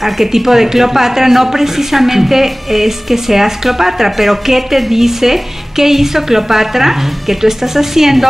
arquetipo de Cleopatra no precisamente es que seas Cleopatra, pero ¿qué te dice? ¿Qué hizo Cleopatra que tú estás haciendo?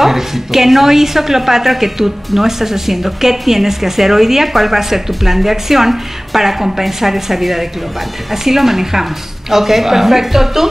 Que no hizo Cleopatra que tú no estás haciendo. ¿Qué tienes que hacer hoy día? ¿Cuál va a ser tu plan de acción para compensar esa vida de Cleopatra? Así lo manejamos. Ok, perfecto. ¿Tú?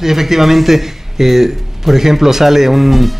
Sí, efectivamente, eh, por ejemplo, sale un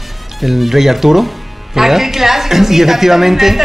el rey Arturo. Ah, ¿verdad? qué clásico, sí, y efectivamente,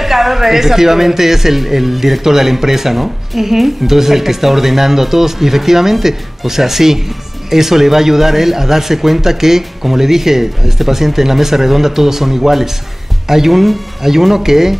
efectivamente es el, el director de la empresa, ¿no? Ujú. Entonces el que está ordenando a todos. Y efectivamente, o sea, sí, eso le va a ayudar a él a darse cuenta que, como le dije a este paciente en la mesa redonda, todos son iguales. Hay un, hay uno que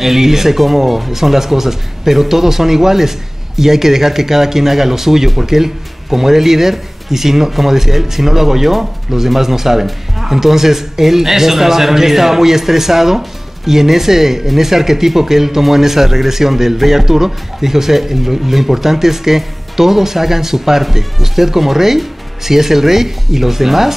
El líder. dice cómo son las cosas, pero todos son iguales y hay que dejar que cada quien haga lo suyo, porque él, como era el líder, y si no, como decía él, si no lo hago yo, los demás no saben. Entonces él ya Eso debe estaba, ya muy estresado y en ese, en ese arquetipo que él tomó en esa regresión del rey Arturo, dijo, o sea, lo, lo importante es que todos hagan su parte. Usted como rey, si es el rey, y los demás...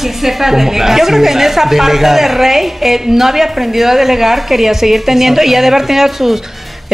Que sepa delegar. Yo creo que en esa parte de Rey eh, no había aprendido a delegar, quería seguir teniendo y ya de haber tenido sus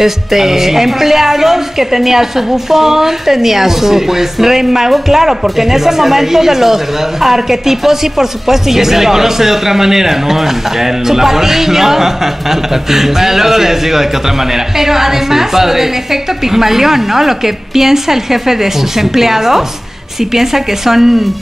este empleados que tenía su bufón, tenía su supuesto. rey mago, claro, porque en ese momento de los arquetipos, sí, por supuesto, y Que yo se le conoce de otra manera, ¿no? Ya en Su patiño. ¿no? Su patiño, Bueno, luego les es. digo de qué otra manera. Pero además lo del efecto Pigmalión, ¿no? Lo que piensa el jefe de sus supuesto. empleados, si piensa que son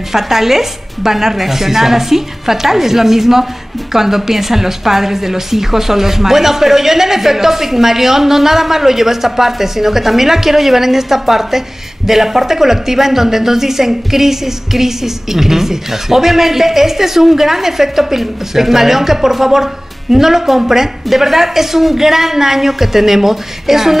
fatales, van a reaccionar son. así, fatales. Así lo mismo cuando piensan los padres de los hijos o los maestros. Bueno, pero yo en el efecto los- Pigmalión no nada más lo llevo a esta parte, sino que también la quiero llevar en esta parte de la parte colectiva en donde nos dicen crisis, crisis y crisis. así. Obviamente este es un gran efecto Pigmalión que por favor no lo compren. De verdad es un gran año que tenemos. Es un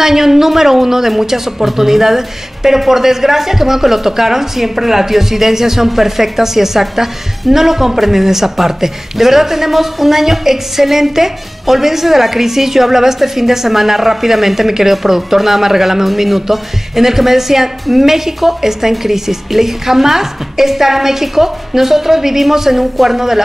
año número uno de muchas oportunidades, pero por desgracia, que bueno que lo tocaron, siempre las diosidencias son perfectas y exactas. No lo compren en esa parte. De verdad tenemos un año excelente. Olvídense de la crisis. Yo hablaba este fin de semana rápidamente, mi querido productor, nada más regálame un minuto, en el que me decían, México está en crisis. Y le dije, jamás estará México. Nosotros vivimos en un cuerno de la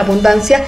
abundancia.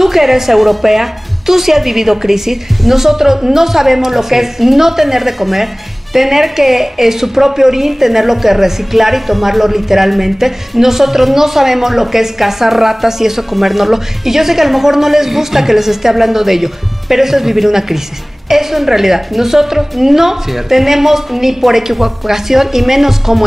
Tú que eres europea, tú sí has vivido crisis. Nosotros no sabemos lo que es no tener de comer, tener que eh, su propio orín, tenerlo que reciclar y tomarlo literalmente. Nosotros no sabemos lo que es cazar ratas y eso comérnoslo. Y yo sé que a lo mejor no les gusta que les esté hablando de ello, pero eso es vivir una crisis. Eso en realidad, nosotros no Cierto. tenemos ni por equivocación y menos como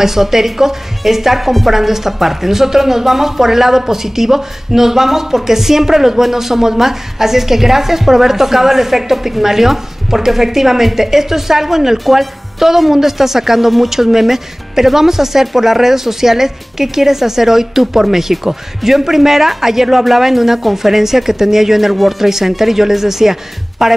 esotéricos estar comprando esta parte. Nosotros nos vamos por el lado positivo, nos vamos porque siempre los buenos somos más. Así es que gracias por haber Así tocado es. el efecto Pigmalión, porque efectivamente esto es algo en el cual todo el mundo está sacando muchos memes, pero vamos a hacer por las redes sociales qué quieres hacer hoy tú por México. Yo en primera, ayer lo hablaba en una conferencia que tenía yo en el World Trade Center y yo les decía, para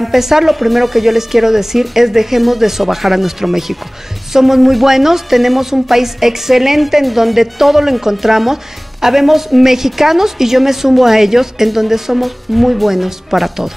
empezar lo primero que yo les quiero decir es dejemos de sobajar a nuestro México. Somos muy buenos, tenemos un país excelente en donde todo lo encontramos. Habemos mexicanos y yo me sumo a ellos en donde somos muy buenos para todo.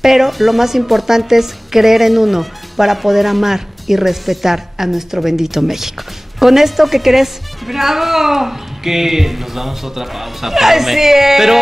Pero lo más importante es creer en uno para poder amar y respetar a nuestro bendito México. Con esto, ¿qué crees? ¡Bravo! Que nos damos otra pausa. Pero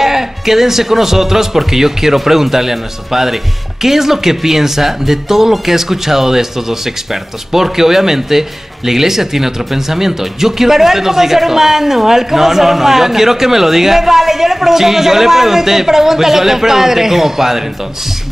quédense con nosotros porque yo quiero preguntarle a nuestro padre qué es lo que piensa de todo lo que ha escuchado de estos dos expertos. Porque obviamente la iglesia tiene otro pensamiento. Yo quiero Pero que usted él nos como diga ser todo. humano, él como no, ser no, no, humano. yo quiero que me lo diga. Me vale, yo le pregunto Sí, como yo le pregunté. Pues yo le pregunté como padre entonces.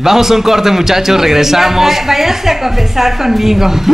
Vamos a un corte, muchachos, regresamos. Ya, Váyase a confesar conmigo.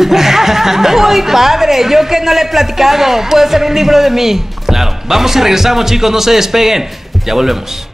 Uy, padre, yo que no le he platicado, puede ser un libro de mí. Claro, vamos y regresamos, chicos, no se despeguen. Ya volvemos.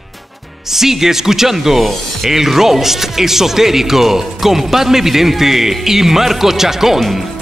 Sigue escuchando el roast esotérico con Padme Vidente y Marco Chacón.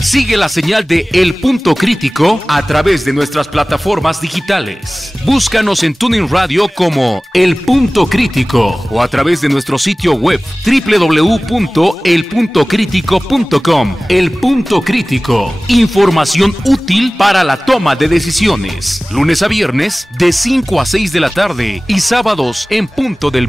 Sigue la señal de El Punto Crítico a través de nuestras plataformas digitales. Búscanos en Tuning Radio como El Punto Crítico o a través de nuestro sitio web www.elpuntocrítico.com. El Punto Crítico. Información útil para la toma de decisiones. Lunes a viernes de 5 a 6 de la tarde y sábados en punto del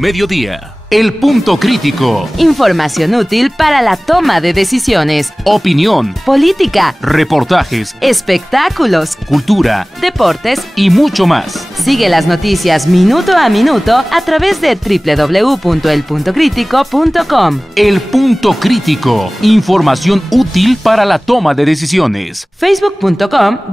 mediodía. El punto crítico. Información útil para la toma de decisiones. Opinión. Política. Reportajes. Espectáculos. Cultura. Deportes. Y mucho más. Sigue las noticias minuto a minuto a través de www.elpuntocrítico.com. El punto crítico. Información útil para la toma de decisiones. Facebook.com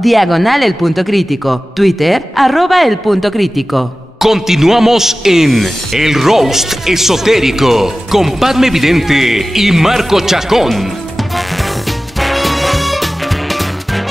Diagonal El Punto Crítico. Twitter arroba El Punto Crítico. Continuamos en El Roast Esotérico con Padme Vidente y Marco Chacón.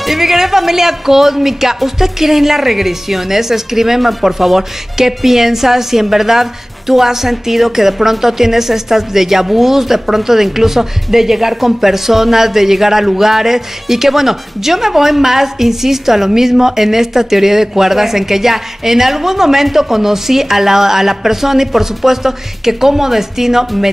Y mi querida familia cósmica, ¿usted cree en las regresiones? Escríbeme por favor qué piensas, si en verdad tú has sentido que de pronto tienes estas déjà vus, de pronto de incluso de llegar con personas, de llegar a lugares y que bueno, yo me voy más, insisto, a lo mismo en esta teoría de cuerdas, en que ya en algún momento conocí a la, a la persona y por supuesto que como destino me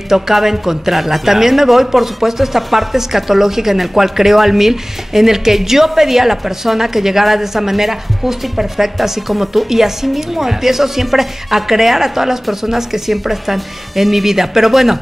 tocaba encontrarla. También me voy, por supuesto, a esta parte escatológica en el cual creo al mil, en el que yo pedí a la persona que llegara de esa manera justa y perfecta, así como tú, y así mismo empiezo siempre a crear a todas las personas que siempre están en mi vida. Pero bueno,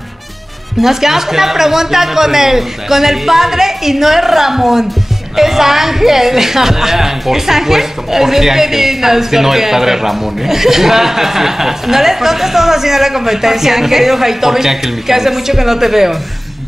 nos quedamos Nos con una quedamos pregunta con una con el, con el padre y no es Ramón, es Ángel. Por ¿Es Ángel? supuesto, ¿por es qué que Ángel? dinos, no, ¿por el padre Ángel? Ramón, ¿eh? No, le, no te estamos haciendo la competencia, Haitovich, Ángel que hace mucho que no te veo.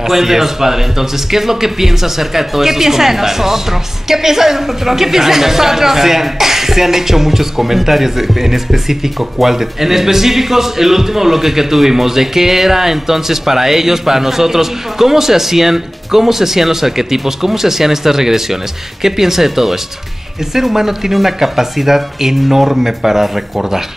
Así Cuéntenos, es. padre, entonces, ¿qué es lo que piensa acerca de todo ¿Qué estos piensa de nosotros? ¿Qué piensa de nosotros? ¿Qué piensa de nosotros? Se han, se han hecho muchos comentarios, de- en específico, ¿cuál de En específicos, el último bloque que tuvimos, de qué era entonces para ellos, para nosotros, cómo se hacían, cómo se hacían los arquetipos, cómo se hacían estas regresiones. ¿Qué piensa de todo esto? El ser humano tiene una capacidad enorme para recordar.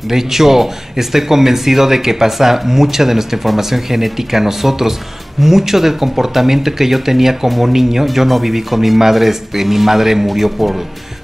De hecho, estoy convencido de que pasa mucha de nuestra información genética a nosotros. Mucho del comportamiento que yo tenía como niño, yo no viví con mi madre, este, mi madre murió por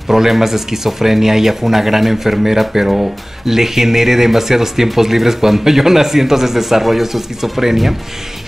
problemas de esquizofrenia, ella fue una gran enfermera, pero le generé demasiados tiempos libres cuando yo nací, entonces desarrolló su esquizofrenia.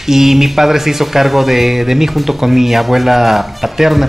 Y mi padre se hizo cargo de, mí junto con mi abuela paterna.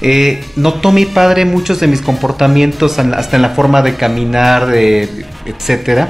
Eh, notó mi padre muchos de mis comportamientos, en- hasta en la forma de caminar, de, etcétera.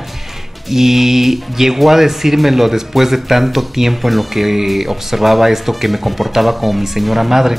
Y llegó a decírmelo después de tanto tiempo en lo que observaba esto que me comportaba como mi señora madre,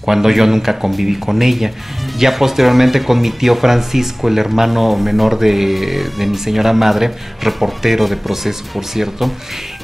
cuando yo nunca conviví con ella. Ya posteriormente con mi tío Francisco, el hermano menor de, mi señora madre, reportero de proceso, por cierto,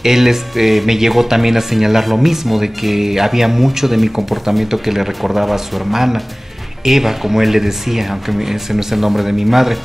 él este, me llegó también a señalar lo mismo, de que había mucho de mi comportamiento que le recordaba a su hermana, Eva, como él le decía, aunque ese no es el nombre de mi madre.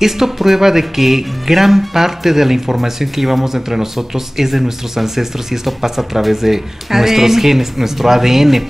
Esto prueba de que gran parte de la información que llevamos dentro de nosotros es de nuestros ancestros y esto pasa a través de ADN. nuestros genes, nuestro ADN.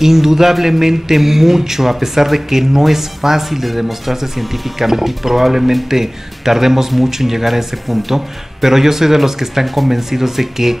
Indudablemente mucho, a pesar de que no es fácil de demostrarse científicamente y probablemente tardemos mucho en llegar a ese punto, pero yo soy de los que están convencidos de que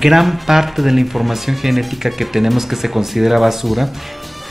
gran parte de la información genética que tenemos que se considera basura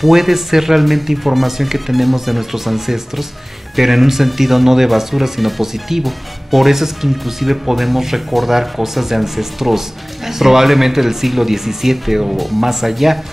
puede ser realmente información que tenemos de nuestros ancestros, pero en un sentido no de basura, sino positivo. Por eso es que inclusive podemos recordar cosas de ancestros probablemente del siglo XVII o más allá.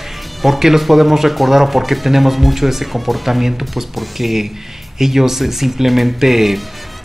¿Por qué los podemos recordar o por qué tenemos mucho de ese comportamiento? Pues porque ellos eh, simplemente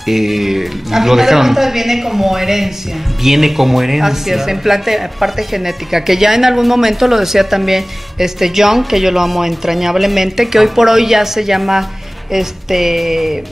eh, lo dejaron. viene como herencia. Viene como herencia. Así es, en plate- parte genética, que ya en algún momento lo decía también este John, que yo lo amo entrañablemente, que hoy por hoy ya se llama este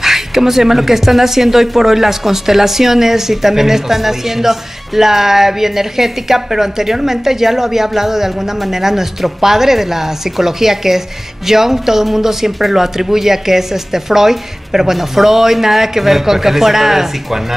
ay, ¿Cómo se llama lo que están haciendo hoy por hoy las constelaciones y también están haciendo la bioenergética, pero anteriormente ya lo había hablado de alguna manera nuestro padre de la psicología, que es Jung, todo el mundo siempre lo atribuye a que es este Freud, pero bueno, Freud nada que ver No, con que fuera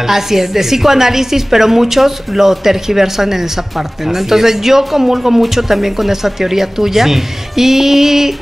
así es, de psicoanálisis, pero muchos lo tergiversan en esa parte, ¿no? Entonces es. yo comulgo mucho también con esa teoría tuya Sí. y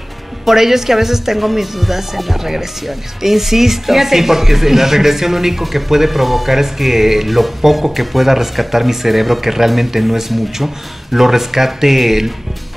por ello es que a veces tengo mis dudas en las regresiones. Insisto. Sí, porque la regresión lo único que puede provocar es que lo poco que pueda rescatar mi cerebro, que realmente no es mucho, lo rescate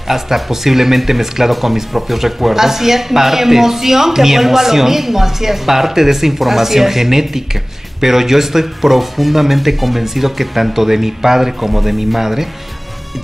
hasta posiblemente mezclado con mis propios recuerdos. Así es, Parte- mi emoción, que mi vuelvo a lo mismo, así es. Parte de esa información es. genética. Pero yo estoy profundamente convencido que tanto de mi padre como de mi madre,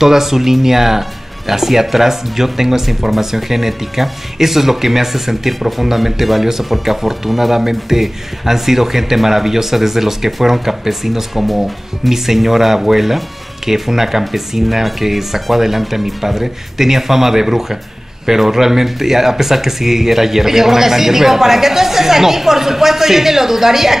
toda su línea hacia atrás, yo tengo esa información genética. Eso es lo que me hace sentir profundamente valioso porque afortunadamente han sido gente maravillosa desde los que fueron campesinos como mi señora abuela, que fue una campesina que sacó adelante a mi padre. Tenía fama de bruja. Pero realmente, a pesar que sí era hierba, Yo creo una que sí, digo, para que tú estés aquí, No, por supuesto, sí. yo ni lo dudaría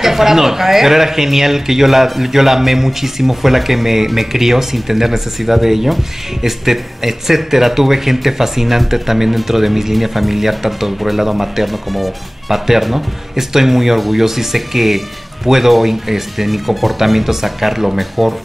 que fuera No, bruja, ¿eh? pero era genial que yo la, yo la amé muchísimo, fue la que me, me crió sin tener necesidad de ello, este, etcétera. Tuve gente fascinante también dentro de mi línea familiar, tanto por el lado materno como paterno. Estoy muy orgulloso y sé que puedo este, en mi comportamiento sacar lo mejor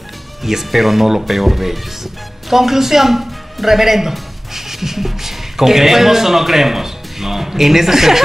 y espero no lo peor de ellos. Conclusión, reverendo. Con- ¿Creemos o no creemos? No. En ese sentido,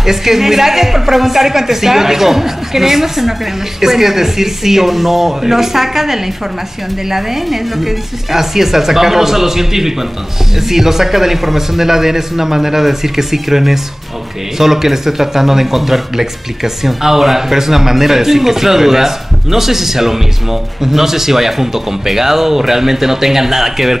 es que es muy... Gracias por preguntar y contestar. yo digo, ¿Creemos o no creemos? es Bueno, que decir sí o no... Lo eh, saca de la información del ADN, es lo que dice usted. Así es, al sacarlo... Vámonos a lo científico entonces. Si lo saca de la información del ADN es una manera de decir que sí creo en eso. Ok. Solo que le estoy tratando de encontrar la explicación. Ahora, Pero es una manera de decir que sí otra creo en duda. eso. No sé si sea lo mismo. No sé si vaya junto con pegado o realmente no tenga nada que ver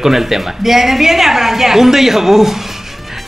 con el tema. Viene, viene Abraham, ya. Un déjà vu.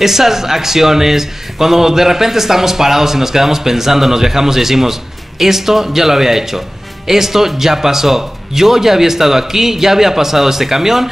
Esas acciones, cuando de repente estamos parados y nos quedamos pensando, nos viajamos y decimos, esto ya lo había hecho, esto ya pasó, yo ya había estado aquí, ya había pasado este camión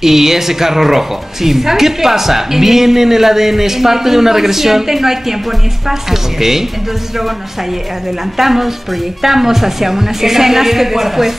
y ese carro rojo. Sí. ¿Sabes ¿Qué qué? pasa? En Viene en el ADN, es En parte el de una regresión. No hay tiempo ni espacio. Entonces luego nos adelantamos, proyectamos hacia unas escenas que después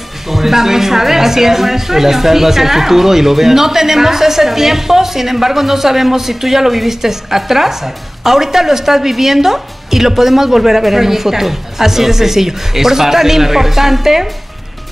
Vamos sueño, a ver. Así es. el astral sí, va hacia el claro. futuro y lo vean. No tenemos Va, ese tiempo, sin embargo no sabemos si tú ya lo viviste atrás. Ahorita lo estás viviendo y lo podemos volver a ver en un futuro. Así de sencillo. Es Por eso es tan importante,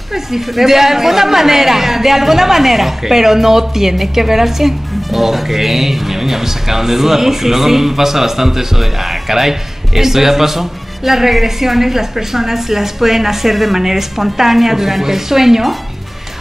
Pues, de bueno, alguna manera, de alguna manera, pero no tiene que ver al 100. Ok, ya, ya me sacaron de duda Sí, porque sí, luego a mí sí. me pasa bastante eso de, ah, caray, esto ya Entonces, pasó. Las regresiones las personas las pueden hacer de manera espontánea Por durante el sueño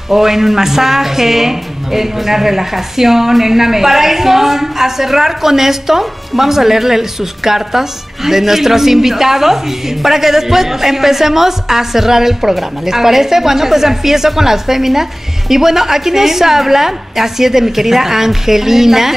o en un masaje, en una relajación, en una meditación. Para irnos a cerrar con esto, vamos a leerle sus cartas Ay, de nuestros lindo. invitados Sí, sí. para que después empecemos a cerrar el programa. ¿Les A ver, parece? bueno, pues gracias. empiezo con las féminas. Y bueno, aquí nos habla, así es de mi querida Angelina,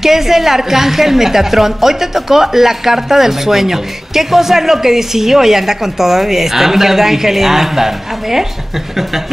que es el arcángel Metatron. Hoy te tocó la carta del Anda sueño. ¿Qué cosa es lo que dice? Sí, hoy anda con todo, este, mi querida Angelina. andan. A ver,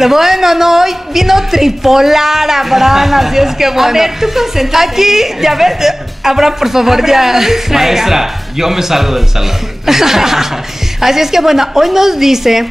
Bueno, no, hoy vino tripolar Así es que bueno. a ver, tú concéntrate. Aquí, ya ves, Abraham, por favor, ya. no. Maestra, yo me salgo del salón. Así es que bueno, hoy nos dice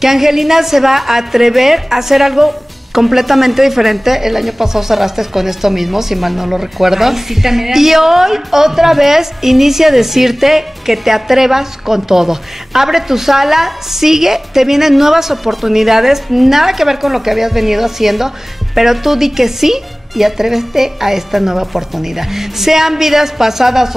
que Angelina se va a atrever a hacer algo completamente diferente. El año pasado cerraste con esto mismo, si mal no lo recuerdo. Ay, sí, también era- y hoy otra vez inicia a decirte que te atrevas con todo. Abre tu sala, sigue, te vienen nuevas oportunidades, nada que ver con lo que habías venido haciendo, pero tú di que sí y atrévete a esta nueva oportunidad. Sean vidas pasadas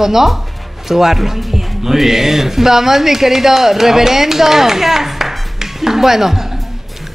o no, tú hazlo. Muy bien. Muy bien. Vamos, mi querido reverendo. Gracias. Bueno,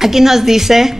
aquí nos dice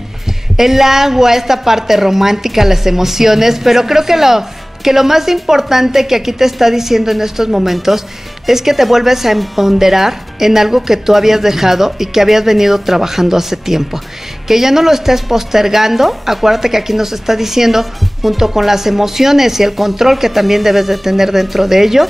el agua, esta parte romántica, las emociones, pero creo que lo, que lo más importante que aquí te está diciendo en estos momentos es que te vuelves a empoderar en algo que tú habías dejado y que habías venido trabajando hace tiempo. Que ya no lo estés postergando, acuérdate que aquí nos está diciendo, junto con las emociones y el control que también debes de tener dentro de ello,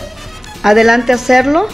adelante a hacerlo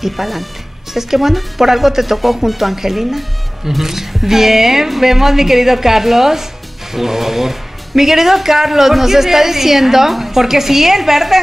y para adelante. Es que bueno, por algo te tocó junto a Angelina. Bien, vemos mi querido Carlos. Por favor. Mi querido Carlos ¿Por nos qué está verde? diciendo, Ah, no, porque sí, el verde.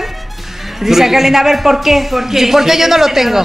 Dice Angelina, a ver, ¿por qué? ¿Por qué? Sí, porque yo no lo tengo.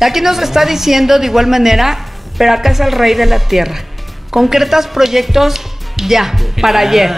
Aquí nos está diciendo de igual manera, pero acá es el rey de la tierra. Concretas proyectos ya, para ayer.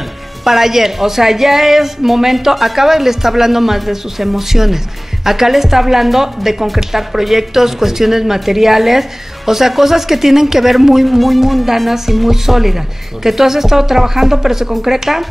Para ayer. O sea, ya es momento. Acá le está hablando más de sus emociones. Acá le está hablando de concretar proyectos, cuestiones materiales, o sea, cosas que tienen que ver muy, muy mundanas y muy sólidas. Que tú has estado trabajando, pero se concreta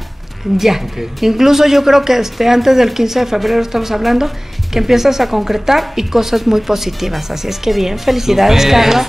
ya. Incluso yo creo que este, antes del 15 de febrero estamos hablando que empiezas a concretar y cosas muy positivas. Así es que bien, felicidades, Súper. Carlos.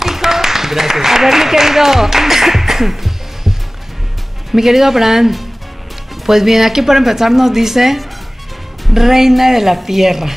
Gracias. A ver, mi querido. mi querido Abraham. Pues bien, aquí para empezar nos dice Reina de la Tierra.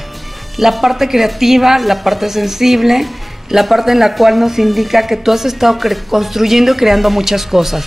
La parte creativa, la parte sensible, la parte en la cual nos indica que tú has estado cre- construyendo y creando muchas cosas.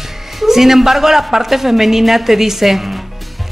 Sin embargo, la parte femenina te dice,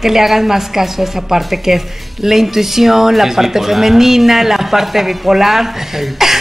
que le hagas más caso a esa parte que es la intuición, la Es parte bipolar. femenina, la parte bipolar.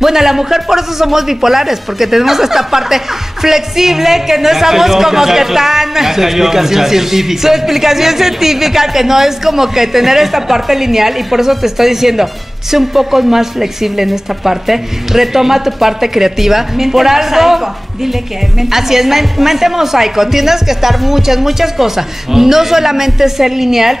Bueno, la mujer por eso somos bipolares, porque tenemos esta parte flexible que no Ya estamos cayó, como que tan... Su explicación muchachos. científica. Su explicación científica que no es como que tener esta parte lineal y por eso te estoy diciendo, sé un poco más flexible en esta parte, retoma tu parte creativa. Mente por algo... mosaico. Dile que mente Así es, mente mosaico. Tienes que estar muchas, muchas cosas. No solamente ser lineal,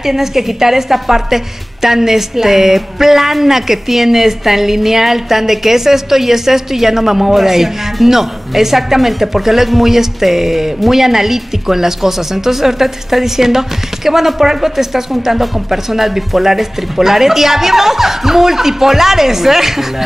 tienes que quitar esta parte tan este plana que tienes, tan lineal, tan de que es esto y es esto y ya no me muevo de ahí. No, exactamente, porque él es muy este muy analítico en las cosas. Entonces ahorita te está diciendo que bueno, por algo te estás juntando con personas bipolares, tripolares y habíamos multipolares, ¿eh?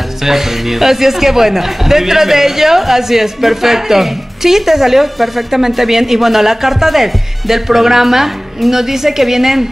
Estoy aprendiendo. Así es que bueno, dentro bien, de ¿verdad? ello, así es, perfecto. Sí, te salió perfectamente bien. Y bueno, la carta del, del programa nos dice que vienen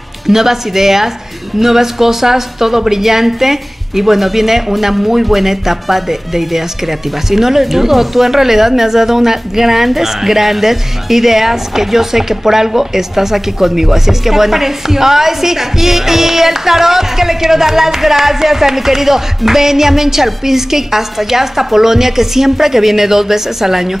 nuevas ideas, nuevas cosas, todo brillante. Y bueno, viene una muy buena etapa de, de ideas creativas. Y no les dudo, tú en realidad me has dado unas grandes, Ay, grandes ideas que yo sé que por algo estás aquí conmigo. Así es que bueno. precioso Ay, sí. Y, el tarot que le quiero dar las gracias a mi querido Benjamin Chalpinski, hasta allá, hasta Polonia, que siempre que viene dos veces al año,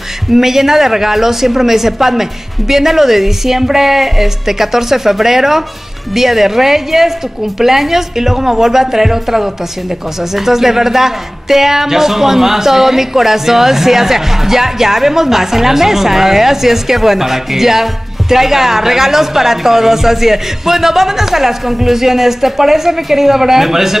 me llena de regalos, siempre me dice, Padme, viene lo de diciembre, este 14 de febrero, Día de Reyes, tu cumpleaños, y luego me vuelve a traer otra dotación de cosas. Entonces, de verdad, te amo con más, todo ¿eh? mi corazón. Sí, o sea, ya, ya vemos más en la Ya mesa. ¿eh? Así es que bueno, ya traiga regalos para todos, así es. Bueno, vámonos a las conclusiones. ¿Te parece, mi querido Abraham? Me parece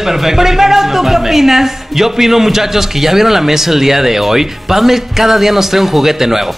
perfecto. Primero, ¿tú qué opinas? Yo opino, muchachos, que ya vieron la mesa el día de hoy. Padme cada día nos trae un juguete nuevo.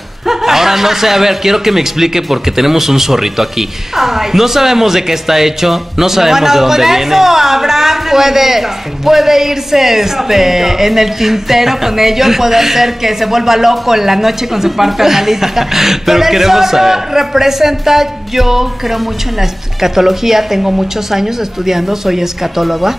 Ahora no sé, a ver, quiero que me explique porque tenemos un zorrito aquí. Ay. No sabemos de qué está hecho, no sabemos bueno, de dónde con viene. eso Abraham puede, puede irse este, en el tintero con ello, puede hacer que se vuelva loco en la noche con su parte analítica. Pero queremos zorro saber. representa, yo creo mucho en la escatología, tengo muchos años estudiando, soy escatóloga.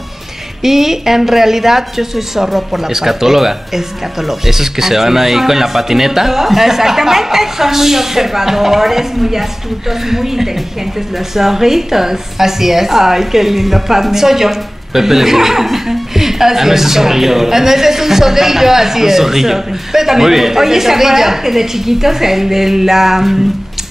Y en realidad yo soy zorro por la Escatóloga. parte escatológica. Esos que se Así van ahí con la patineta. Exactamente. Son muy observadores, muy astutos, muy inteligentes los zorritos. Así es. Ay, qué lindo, Padme. Soy yo. Pepe le Así Ah, no, es. ese es zorrillo. Ah, no, ese es un zorrillo, así Un es. zorrillo. Pero también Muy bien. Oye, ¿se acuerdan que de chiquitos el del am,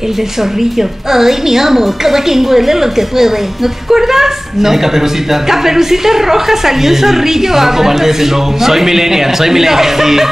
el del zorrillo? Ay, mi amo, cada quien huele lo que puede. ¿No te acuerdas? No. Caperucita. Caperucita roja salió un zorrillo el lobo. Soy millennial, soy millennial. y la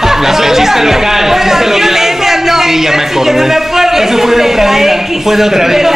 chiste local, Bueno, chiste yo local. le- no, Sí, ya me sí, acordé. Yo no me acuerdo. Eso fue de otra vida, fue de otra vida.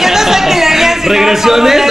Yo no soy millennial, Regresiones.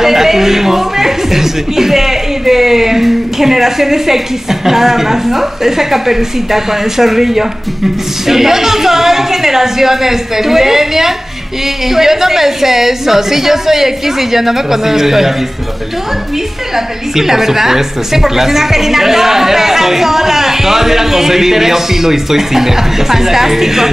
De baby boomers y de, y de mm, generaciones X, nada más, ¿no? Esa caperucita con el zorrillo. Yo no soy generación este, millennial y, yo no me X. sé eso. ¿No te Sí, yo soy? X y yo no me Pero sí, conozco. yo ya he visto la ¿Tú viste la Sí, película, por verdad? supuesto, es sí, porque es una. Angelina no, soy- sola. Todavía era con Soy títeres. bibliófilo y soy cinéfilo. Fantástico, Me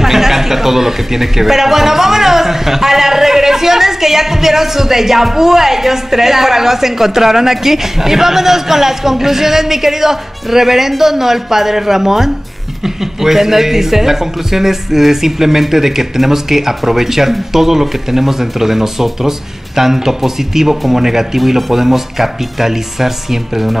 fantástico. encanta todo lo que tiene que ver. Pero bueno, vámonos a las regresiones que ya tuvieron su déjà vu a ellos tres, Claro. por algo se encontraron aquí. Y vámonos con las conclusiones, mi querido reverendo, no el padre Ramón. Pues, ¿Qué nos eh? La conclusión es eh, simplemente de que tenemos que aprovechar todo lo que tenemos dentro de nosotros, tanto positivo como negativo, y lo podemos capitalizar siempre de una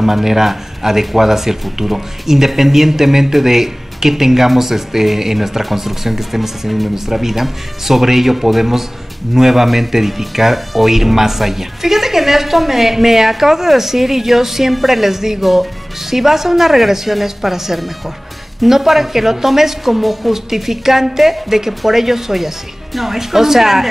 manera adecuada hacia el futuro, independientemente de qué tengamos este, en nuestra construcción que estemos haciendo en nuestra vida, sobre ello podemos nuevamente edificar o ir más allá. Fíjate que en esto me, me acabas de decir y yo siempre les digo, si vas a una regresión es para ser mejor, no para que lo tomes como justificante de que por ello soy así. No, es O sea,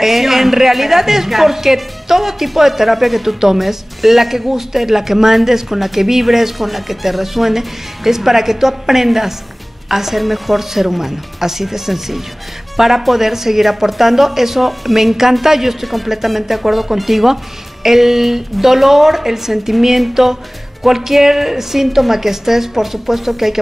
en, en realidad es porque todo tipo de terapia que tú tomes, la que guste, la que mandes, con la que vibres, con la que te resuene, es para que tú aprendas a ser mejor ser humano, así de sencillo, para poder seguir aportando. Eso me encanta, yo estoy completamente de acuerdo contigo. El dolor, el sentimiento, cualquier síntoma que estés, por supuesto que hay que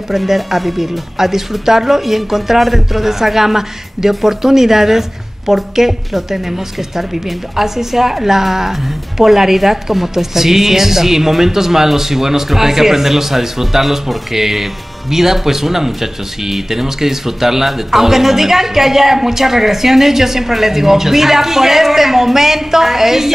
aprender a vivirlo, a disfrutarlo y encontrar dentro de esa gama de oportunidades por qué lo tenemos que estar viviendo. Así sea la polaridad como tú estás Sí, sí, diciendo. sí, momentos malos y buenos creo que hay que es. aprenderlos a disfrutarlos porque vida pues una muchachos y tenemos que disfrutarla de todos Aunque nos momentos. digan que haya muchas regresiones, yo siempre les digo, Muchas. vida Aquí por este ahora. momento Aquí es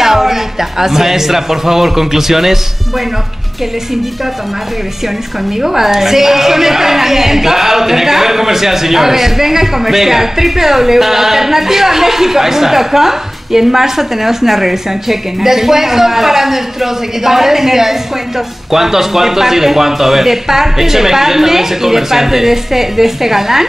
ahorita. Así Maestra, por favor, conclusiones. Bueno, que les invito a tomar regresiones conmigo. Va a dar Sí, un claro. entrenamiento. Claro, tenía que ver comercial, A señores. ver, venga el comercial. Www.alternativamexico.com y en marzo tenemos una regresión chequen. Descuentos Aquel normal. para nuestros seguidores. Van a tener descuentos. ¿Cuántos, De cuántos y de cuánto? A ver, De parte écheme de Padme y de parte de este, de este galán.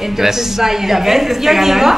Entonces Gracias. vayan. Ya ves, este Yo galán. digo,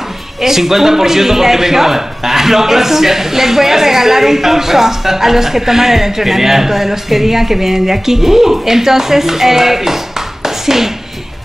es 50% un porque me. Ah, no, Es un- gracias. les voy a regalar un curso pues. a los que toman el entrenamiento, de los que digan que vienen de aquí. Uh, Entonces, un eh, gratis. sí,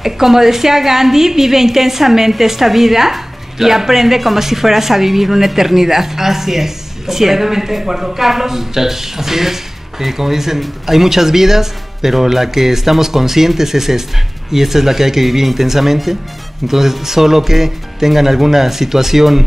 eh, como decía Gandhi, vive intensamente esta vida y Claro. aprende como si fueras a vivir una eternidad. Así es. Sí. Completamente de acuerdo, Carlos. Muchachos. Así es. Eh, como dicen, hay muchas vidas, pero la que estamos conscientes es esta. Y esta es la que hay que vivir intensamente. Entonces, solo que tengan alguna situación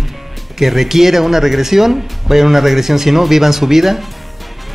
que requiera una regresión, vayan a una regresión, si no, vivan su vida,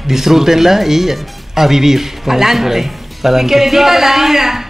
disfrútenla y a vivir. Pa'lante. Mi querido Viva la vida.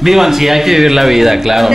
Vivan, sí, hay que vivir la vida, claro.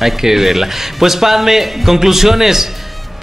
Hay que vivirla. Pues Padme, conclusiones.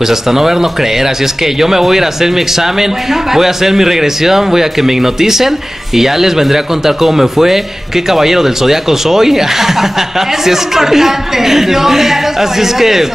Pues hasta no ver, no creer. Así es que yo me voy a ir a hacer mi examen, Bueno, voy a hacer mi regresión, voy a que me hipnoticen y ya les vendré a contar cómo me fue, qué caballero del zodiaco soy. Eso es, importante. Yo vea los Así es que,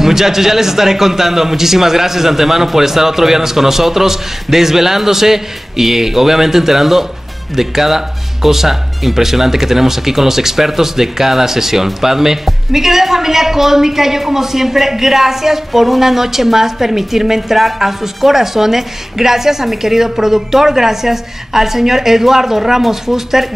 muchachos, ya les estaré contando. Muchísimas gracias de antemano por estar otro viernes con nosotros, desvelándose y obviamente enterando de cada cosa impresionante que tenemos aquí con los expertos de cada sesión. Padme, Mi querida familia cósmica, yo como siempre, gracias por una noche más permitirme entrar a sus corazones. Gracias a mi querido productor, gracias al señor Eduardo Ramos Fuster,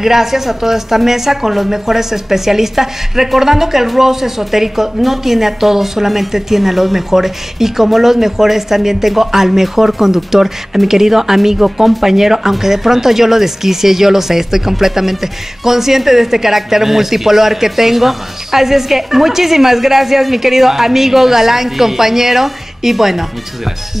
gracias a toda esta mesa con los mejores especialistas. Recordando que el Rose esotérico no tiene a todos, solamente tiene a los mejores. Y como los mejores, también tengo al mejor conductor, a mi querido amigo, compañero, aunque de pronto yo lo desquicie, yo lo sé, estoy completamente consciente de este carácter No multipolar que tengo. Así es que muchísimas gracias, mi querido Ah, amigo, galán, compañero. Y bueno, muchas gracias.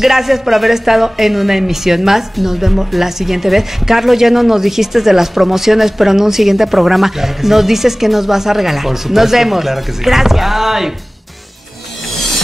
gracias por haber estado en una emisión más. Nos vemos la siguiente vez. Carlos, ya no nos dijiste de las promociones, pero en un siguiente programa Claro que sí. nos dices que nos vas a regalar. Por supuesto, nos vemos. claro que sí. Gracias. Ay.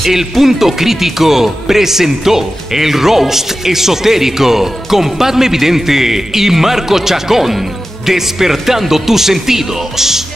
El punto crítico presentó el roast esotérico con Padme Vidente y Marco Chacón, despertando tus sentidos.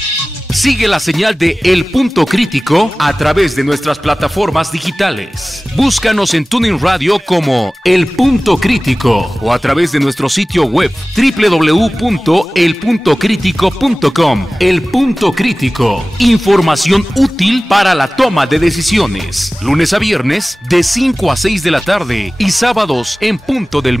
Sigue la señal de El Punto Crítico a través de nuestras plataformas digitales. Búscanos en Tuning Radio como El Punto Crítico o a través de nuestro sitio web www.elpuntocrítico.com. El Punto Crítico. Información útil para la toma de decisiones. Lunes a viernes de 5 a 6 de la tarde y sábados en punto del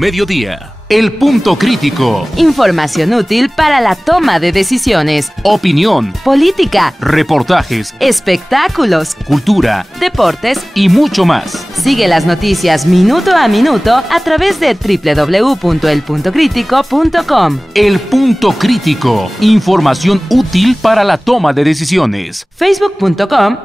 mediodía. El Punto Crítico. Información útil para la toma de decisiones. Opinión, Política, reportajes, espectáculos, cultura deportes. y mucho más. Sigue las noticias minuto a minuto a través de www.elpuntocrítico.com. El Punto Crítico. Información útil para la toma de decisiones. Facebook.com,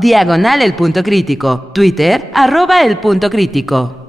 diagonal el punto crítico. Twitter, arroba el punto crítico.